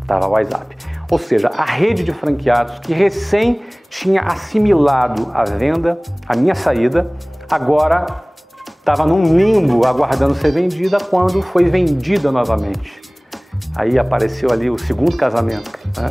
Estava a WhatsApp. Ou seja, a rede de franqueados que recém tinha assimilado a venda, a minha saída, agora estava num limbo aguardando ser vendida quando foi vendida novamente. Aí apareceu ali o segundo casamento. Né?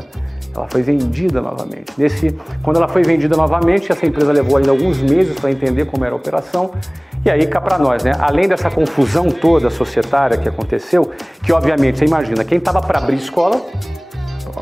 Ela foi vendida novamente. Nesse, quando ela foi vendida novamente, essa empresa levou ainda alguns meses para entender como era a operação. E aí cá para nós, né? Além dessa confusão toda societária que aconteceu, que obviamente você imagina, quem estava para abrir escola,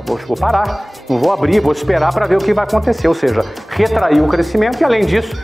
vou, vou parar, não vou abrir, vou esperar para ver o que vai acontecer. Ou seja, retraiu o crescimento e além disso,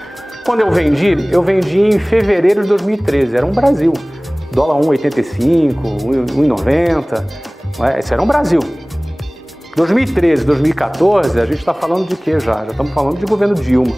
quando eu vendi, eu vendi em fevereiro de 2013, era um Brasil. Dólar 1,85, 1,90. É? Esse era um Brasil. 2013, 2014, a gente está falando de quê já? Já estamos falando de governo Dilma.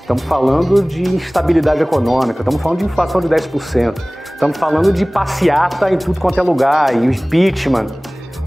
Estamos falando de instabilidade econômica, estamos falando de inflação de 10%, estamos falando de passeata em tudo quanto é lugar, e impeachment.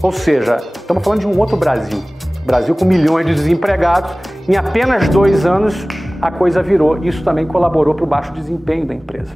Ou seja, estamos falando de um outro Brasil. Brasil com milhões de desempregados. Em apenas dois anos, a coisa virou. Isso também colaborou para o baixo desempenho da empresa.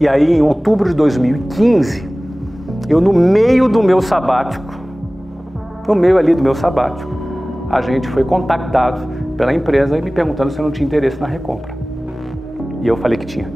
E aí, em outubro de 2015, eu, no meio do meu sabático, no meio ali do meu sabático, a gente foi contactado pela empresa e me perguntando se eu não tinha interesse na recompra. E eu falei que tinha.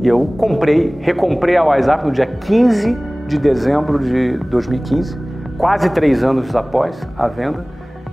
E eu comprei, recomprei a WhatsApp no dia 15 de dezembro de 2015, quase três anos após a venda,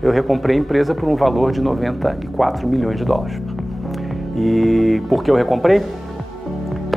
eu recomprei a empresa por um valor de 94 milhões de dólares. E por que eu recomprei?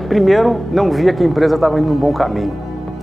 Primeiro, não via que a empresa estava indo num bom caminho.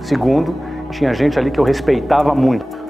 Segundo, tinha gente ali que eu respeitava muito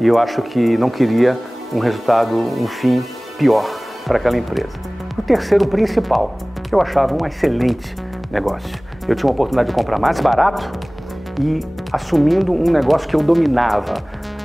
e eu acho que não queria um resultado, um fim pior para aquela empresa. O terceiro principal, eu achava um excelente negócio. Eu tinha uma oportunidade de comprar mais barato e assumindo um negócio que eu dominava.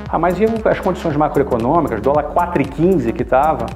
Ah, mas e as condições macroeconômicas, dólar 4,15 que estava,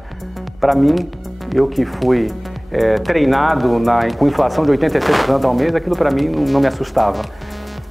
para mim, eu que fui é, treinado na, com inflação de 86% ao mês, aquilo para mim não, não, me assustava.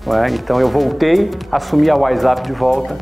Não é? Então eu voltei, assumi a WhatsApp de volta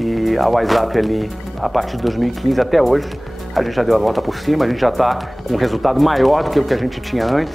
e a WhatsApp ali, a partir de 2015 até hoje, a gente já deu a volta por cima, a gente já está com um resultado maior do que o que a gente tinha antes.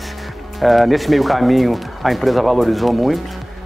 É, nesse meio caminho, a empresa valorizou muito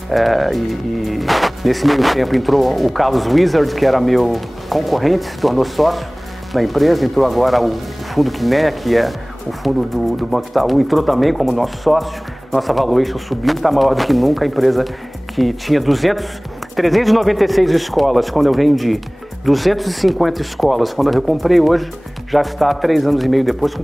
é, e, e, nesse meio tempo entrou o Carlos Wizard, que era meu concorrente, se tornou sócio da empresa, entrou agora o, o Fundo Quiné, que é o fundo do, do Banco Itaú entrou também como nosso sócio, nossa valuation subiu, está maior do que nunca, a empresa que tinha 200, 396 escolas quando eu vendi, 250 escolas quando eu recomprei hoje, já está três anos e meio depois com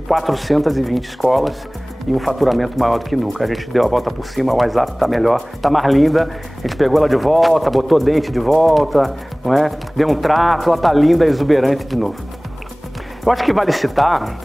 420 escolas e um faturamento maior do que nunca. A gente deu a volta por cima, o WhatsApp está melhor, está mais linda. A gente pegou ela de volta, botou dente de volta, não é? Deu um trato, ela está linda, exuberante de novo. Eu acho que vale citar,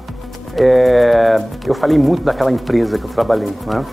é, eu falei muito daquela empresa que eu trabalhei, não é?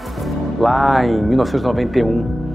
lá em 1991.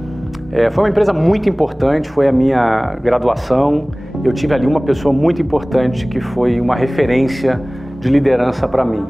É, foi uma empresa muito importante, foi a minha graduação. Eu tive ali uma pessoa muito importante que foi uma referência de liderança para mim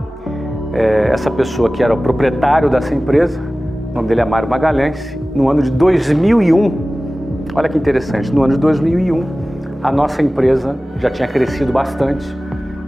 é, essa pessoa que era o proprietário dessa empresa, o nome dele é Mário Magalhães, no ano de 2001, olha que interessante, no ano de 2001, a nossa empresa já tinha crescido bastante,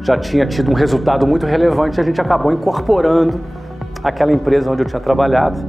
já tinha tido um resultado muito relevante, a gente acabou incorporando aquela empresa onde eu tinha trabalhado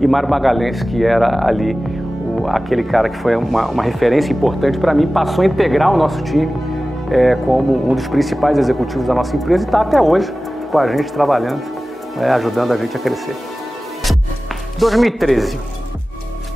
e Mário Magalhães, que era ali o, aquele cara que foi uma, uma referência importante para mim, passou a integrar o nosso time é, como um dos principais executivos da nossa empresa e está até hoje com a gente trabalhando, né, ajudando a gente a crescer. 2013,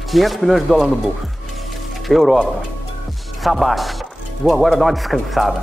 500 milhões de dólares no bolso. Europa, sabático. Vou agora dar uma descansada.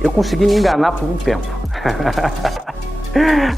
Eu consegui me enganar por um tempo.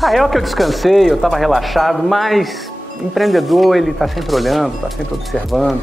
a real é que eu descansei, eu estava relaxado, mas empreendedor ele está sempre olhando, está sempre observando.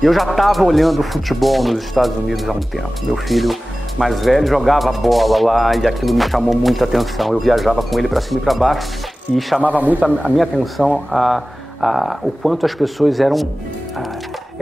E eu já estava olhando futebol nos Estados Unidos há um tempo. Meu filho mais velho jogava bola lá e aquilo me chamou muita atenção. Eu viajava com ele para cima e para baixo e chamava muito a, minha atenção a, a, o quanto as pessoas eram,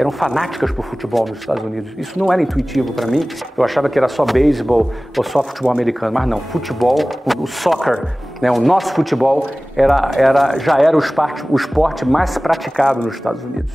eram fanáticas por futebol nos Estados Unidos. Isso não era intuitivo para mim. Eu achava que era só beisebol ou só futebol americano, mas não. Futebol, o, soccer, né, o nosso futebol era, era, já era o esporte, o esporte mais praticado nos Estados Unidos.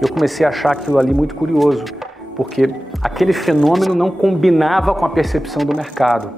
Eu comecei a achar aquilo ali muito curioso porque aquele fenômeno não combinava com a percepção do mercado.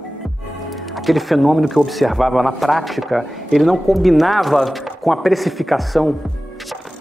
Aquele fenômeno que eu observava na prática, ele não combinava com a precificação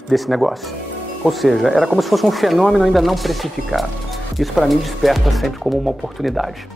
desse negócio. Ou seja, era como se fosse um fenômeno ainda não precificado. Isso para mim desperta sempre como uma oportunidade.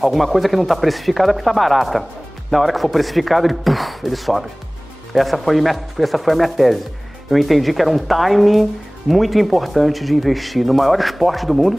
Alguma coisa que não está precificada é porque está barata. Na hora que for precificado, ele, puff, ele sobe. Essa foi, minha, essa foi a minha tese. Eu entendi que era um timing muito importante de investir no maior esporte do mundo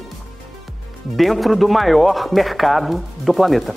dentro do maior mercado do planeta.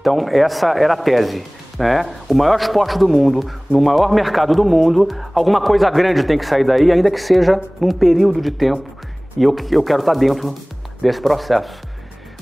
Então, essa era a tese. Né? O maior esporte do mundo, no maior mercado do mundo, alguma coisa grande tem que sair daí, ainda que seja num período de tempo, e eu, eu quero estar dentro desse processo.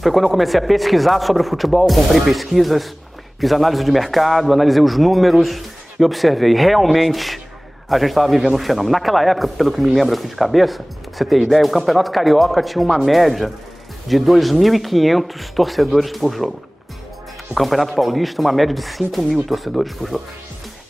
Foi quando eu comecei a pesquisar sobre o futebol, comprei pesquisas, fiz análise de mercado, analisei os números e observei realmente a gente estava vivendo um fenômeno. Naquela época, pelo que me lembro aqui de cabeça, você ter ideia, o Campeonato Carioca tinha uma média de 2.500 torcedores por jogo. O Campeonato Paulista, uma média de 5 mil torcedores por jogo.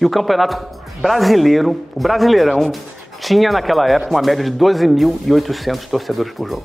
E o Campeonato Brasileiro, o Brasileirão, tinha naquela época uma média de 12.800 torcedores por jogo.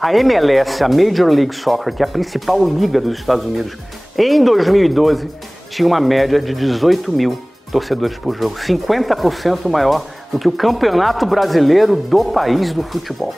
A MLS, a Major League Soccer, que é a principal liga dos Estados Unidos, em 2012 tinha uma média de 18 mil torcedores por jogo, 50% maior do que o campeonato brasileiro do país do futebol.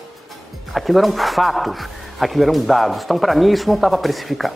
Aquilo eram fatos, aquilo eram dados. Então, para mim, isso não estava precificado.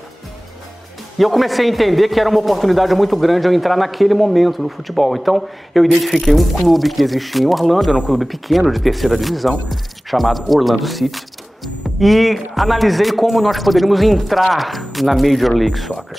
E eu comecei a entender que era uma oportunidade muito grande eu entrar naquele momento no futebol. Então, eu identifiquei um clube que existia em Orlando, era um clube pequeno de terceira divisão, chamado Orlando City, e analisei como nós poderíamos entrar na Major League Soccer.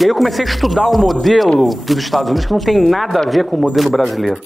E aí eu comecei a estudar o modelo dos Estados Unidos, que não tem nada a ver com o modelo brasileiro.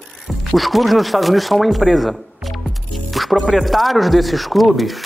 Os clubes nos Estados Unidos são uma empresa. Os proprietários desses clubes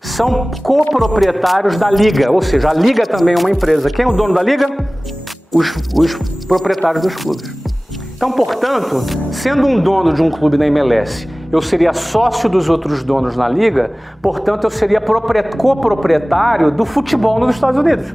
são coproprietários da liga, ou seja, a liga também é uma empresa. Quem é o dono da liga? Os, os proprietários dos clubes. Então, portanto, sendo um dono de um clube na MLS, eu seria sócio dos outros donos na liga, portanto, eu seria coproprietário do futebol nos Estados Unidos.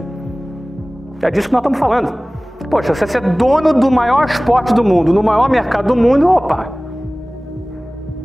É disso que nós estamos falando. Poxa, você ser dono do maior esporte do mundo, no maior mercado do mundo, opa!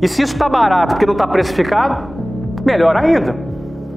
E se isso está barato porque não está precificado, melhor ainda.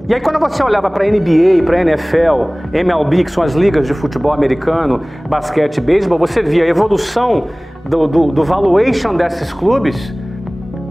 E aí quando você olhava para NBA, para NFL, MLB, que são as ligas de futebol americano, basquete beisebol, você via a evolução do, do, do valuation desses clubes.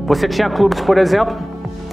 Você tinha clubes, por exemplo,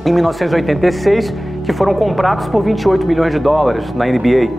em 1986, que foram comprados por 28 milhões de dólares na NBA.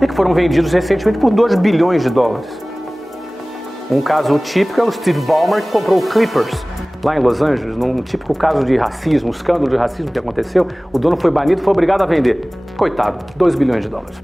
e que foram vendidos recentemente por 2 bilhões de dólares. Um caso típico é o Steve Ballmer, que comprou o Clippers lá em Los Angeles, num típico caso de racismo, um escândalo de racismo que aconteceu. O dono foi banido, foi obrigado a vender. Coitado, 2 bilhões de dólares.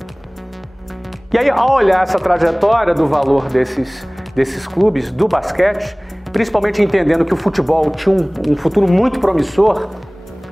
E aí, ao olhar essa trajetória do valor desses, desses clubes do basquete, principalmente entendendo que o futebol tinha um, um futuro muito promissor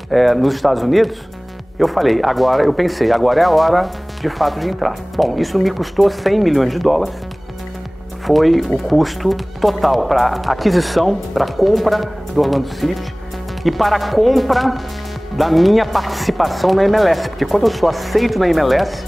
é, nos Estados Unidos, eu falei, agora, eu pensei, agora é a hora de fato de entrar. Bom, isso me custou 100 milhões de dólares, foi o custo total para aquisição, para compra do Orlando City e para a compra da minha participação na MLS, porque quando eu sou aceito na MLS,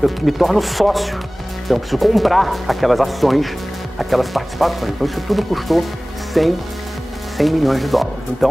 eu me torno sócio, então eu preciso comprar aquelas ações, aquelas participações. Então isso tudo custou 100, 100 milhões de dólares. Então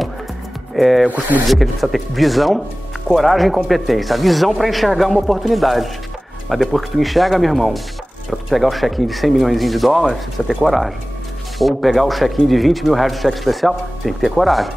é, eu costumo dizer que a gente precisa ter visão, coragem e competência. A visão para enxergar uma oportunidade. Mas depois que tu enxerga, meu irmão, para tu pegar o check-in de 100 milhões de dólares, você precisa ter coragem. Ou pegar o check-in de 20 mil reais de cheque especial, tem que ter coragem.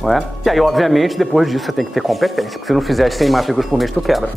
Não é? E aí, obviamente, depois disso você tem que ter competência. Porque se não fizer 100 matrículas por mês, tu quebra.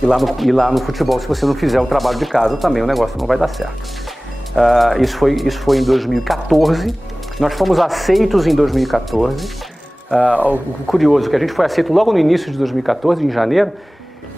E lá, no, e lá no futebol, se você não fizer o trabalho de casa, também o negócio não vai dar certo. Uh, isso, foi, isso foi em 2014. Nós fomos aceitos em 2014. Uh, o curioso é que a gente foi aceito logo no início de 2014, em janeiro,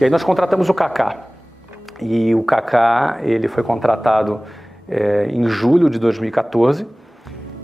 e aí nós contratamos o Kaká. E o Kaká, ele foi contratado é, em julho de 2014.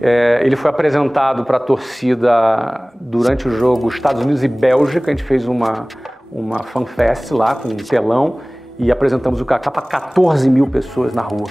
É, ele foi apresentado para a torcida durante o jogo Estados Unidos e Bélgica. A gente fez uma, uma fanfest lá com um telão e apresentamos o Kaká para 14 mil pessoas na rua.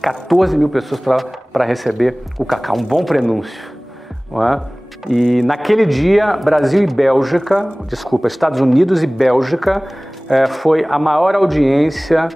14 mil pessoas para receber o Kaká, um bom prenúncio. Não é? E naquele dia, Brasil e Bélgica, desculpa, Estados Unidos e Bélgica, é, foi a maior audiência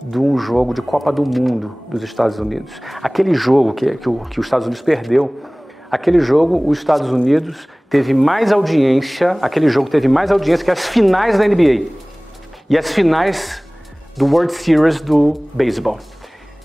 de um jogo de Copa do Mundo dos Estados Unidos. Aquele jogo que, que, o, que os Estados Unidos perdeu, aquele jogo, os Estados Unidos teve mais audiência, aquele jogo teve mais audiência que as finais da NBA e as finais do World Series do beisebol.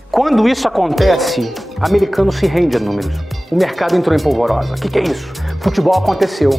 Quando isso acontece, americano se rende a números. O mercado entrou em polvorosa. O que, que é isso? Futebol aconteceu.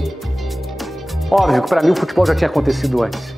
Óbvio que para mim o futebol já tinha acontecido antes.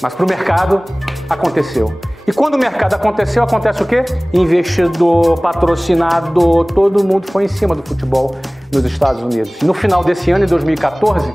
Mas para o mercado, aconteceu. E quando o mercado aconteceu, acontece o quê? Investidor, patrocinador, todo mundo foi em cima do futebol nos Estados Unidos. E no final desse ano, em 2014,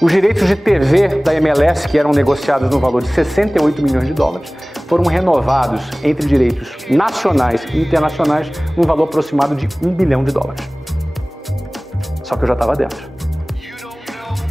os direitos de TV da MLS, que eram negociados no valor de 68 milhões de dólares, foram renovados entre direitos nacionais e internacionais num valor aproximado de 1 bilhão de dólares. Só que eu já estava dentro.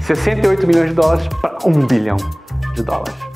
68 milhões de dólares para 1 bilhão de dólares.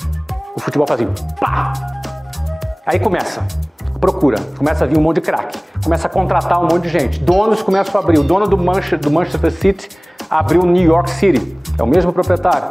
O futebol fazia assim, pá! Aí começa, procura, começa a vir um monte de craque, começa a contratar um monte de gente. Donos começam a abrir. O dono do Manchester, do Manchester City abriu New York City, é o mesmo proprietário,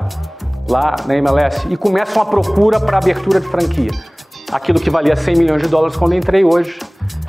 lá na MLS, e começa uma procura para abertura de franquia. Aquilo que valia 100 milhões de dólares quando entrei hoje,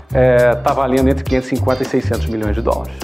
está é, tá valendo entre 550 e 600 milhões de dólares.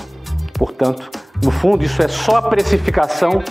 Portanto, no fundo, isso é só a precificação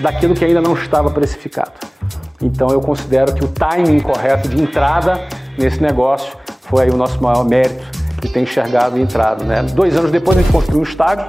daquilo que ainda não estava precificado. Então, eu considero que o timing correto de entrada nesse negócio foi o nosso maior mérito de ter enxergado e entrado. Né? Dois anos depois, a gente construiu um estádio.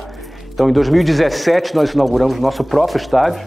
Então, em 2017, nós inauguramos o nosso próprio estádio.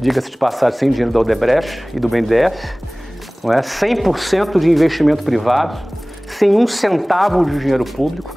Diga-se de passagem, sem dinheiro da Odebrecht e do BNDES. Não é? 100% de investimento privado, sem um centavo de dinheiro público.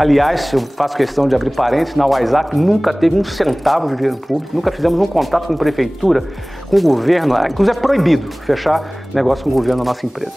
Aliás, eu faço questão de abrir parênteses, na WhatsApp nunca teve um centavo de dinheiro público, nunca fizemos um contato com prefeitura, com governo, ah, inclusive é proibido fechar negócio com o governo da nossa empresa.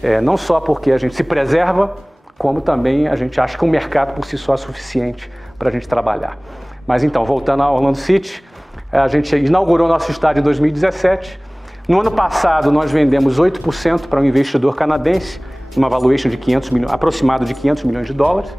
É, não só porque a gente se preserva, como também a gente acha que o mercado por si só é suficiente para a gente trabalhar. Mas então, voltando a Orlando City, a gente inaugurou nosso estádio em 2017. No ano passado, nós vendemos 8% para um investidor canadense, uma valuation de 500 milhões, aproximado de 500 milhões de dólares.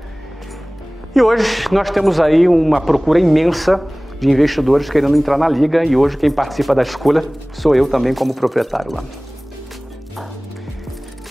E hoje nós temos aí uma procura imensa de investidores querendo entrar na liga e hoje quem participa da escolha sou eu também como proprietário lá.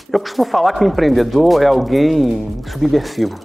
Eu costumo falar que o empreendedor é alguém subversivo,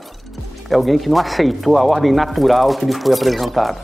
é alguém que não aceitou a ordem natural que lhe foi apresentada.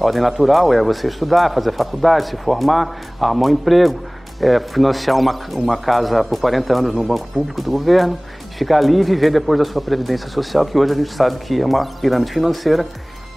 A ordem natural é você estudar, fazer faculdade, se formar, arrumar um emprego, é, financiar uma, uma casa por 40 anos no banco público do governo ficar ali e viver depois da sua previdência social, que hoje a gente sabe que é uma pirâmide financeira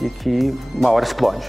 e que uma hora explode.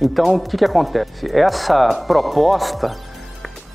Então, o que, que acontece? Essa proposta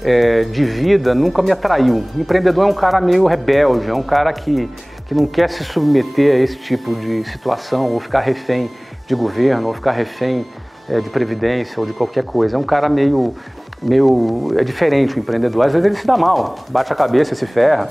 é, de vida nunca me atraiu. O empreendedor é um cara meio rebelde, é um cara que, que não quer se submeter a esse tipo de situação ou ficar refém de governo ou ficar refém é, de previdência ou de qualquer coisa. É um cara meio, meio é diferente o empreendedor. Às vezes ele se dá mal, bate a cabeça se ferra,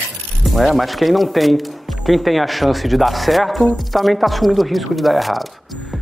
não é? Mas quem não tem, quem tem a chance de dar certo, também está assumindo o risco de dar errado.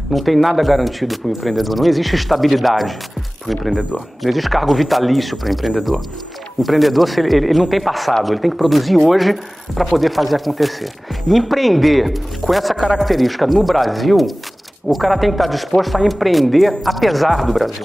Não tem nada garantido para o empreendedor. Não existe estabilidade para o empreendedor. Não existe cargo vitalício para o empreendedor. O empreendedor ele, ele não tem passado, ele tem que produzir hoje para poder fazer acontecer. E empreender com essa característica no Brasil, o cara tem que estar disposto a empreender apesar do Brasil.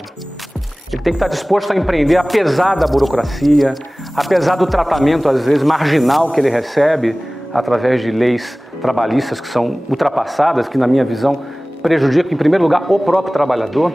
Ele tem que estar disposto a empreender apesar da burocracia, apesar do tratamento, às vezes, marginal que ele recebe através de leis trabalhistas que são ultrapassadas, que, na minha visão, prejudicam, em primeiro lugar, o próprio trabalhador,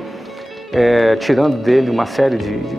é, tirando dele uma série de, de,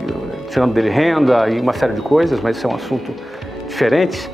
tirando dele renda e uma série de coisas, mas isso é um assunto diferente.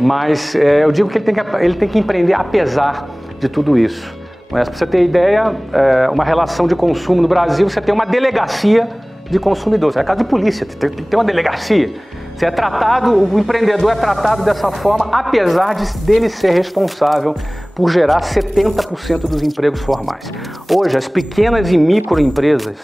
Mas é, eu digo que ele tem que, ele tem que empreender apesar de tudo isso. Mas para você ter ideia, é, uma relação de consumo no Brasil, você tem uma delegacia de consumidores. É caso de polícia, tem que ter uma delegacia. Você é tratado, o empreendedor é tratado dessa forma, apesar de, dele ser responsável por gerar 70% dos empregos formais. Hoje, as pequenas e microempresas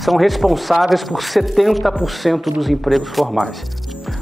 são responsáveis por 70% dos empregos formais.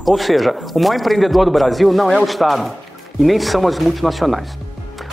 Ou seja, o maior empreendedor do Brasil não é o Estado e nem são as multinacionais.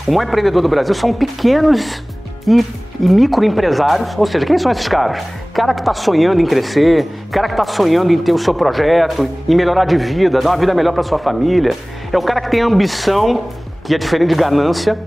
O maior empreendedor do Brasil são pequenos e, e microempresários, ou seja, quem são esses caras? Cara que está sonhando em crescer, cara que está sonhando em ter o seu projeto, em melhorar de vida, dar uma vida melhor para sua família. É o cara que tem ambição, que é diferente de ganância,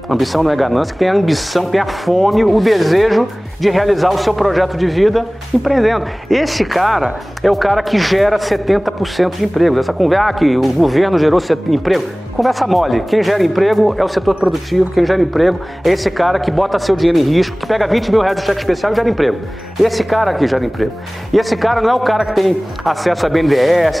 Ambição não é ganância, tem a ambição, tem a fome, o desejo de realizar o seu projeto de vida empreendendo. Esse cara é o cara que gera 70% de empregos. Essa conversa ah, que o governo gerou emprego, conversa mole. Quem gera emprego é o setor produtivo, quem gera emprego é esse cara que bota seu dinheiro em risco, que pega 20 mil reais de cheque especial e gera emprego. Esse cara aqui gera emprego. E esse cara não é o cara que tem acesso a BNDES,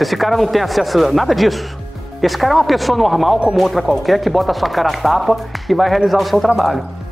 esse cara não tem acesso a nada disso. Esse cara é uma pessoa normal, como outra qualquer, que bota a sua cara a tapa e vai realizar o seu trabalho.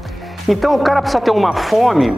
Então o cara precisa ter uma fome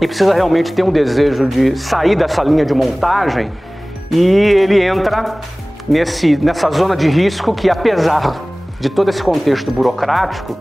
e precisa realmente ter um desejo de sair dessa linha de montagem e ele entra nesse, nessa zona de risco que, apesar de todo esse contexto burocrático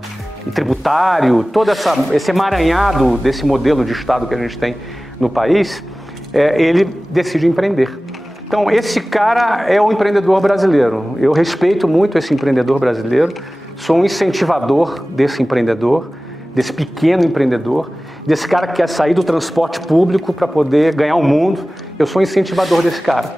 e tributário, todo essa, esse emaranhado desse modelo de Estado que a gente tem no país, é, ele decide empreender. Então, esse cara é o empreendedor brasileiro. Eu respeito muito esse empreendedor brasileiro, sou um incentivador desse empreendedor, desse pequeno empreendedor, desse cara que quer sair do transporte público para poder ganhar o mundo. Eu sou incentivador desse cara.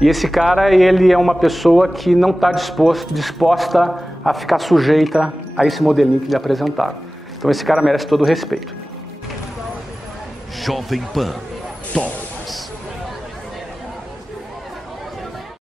E esse cara, ele é uma pessoa que não está disposta a ficar sujeita a esse modelinho que lhe apresentaram. Então esse cara merece todo o respeito. Jovem Pan, Top.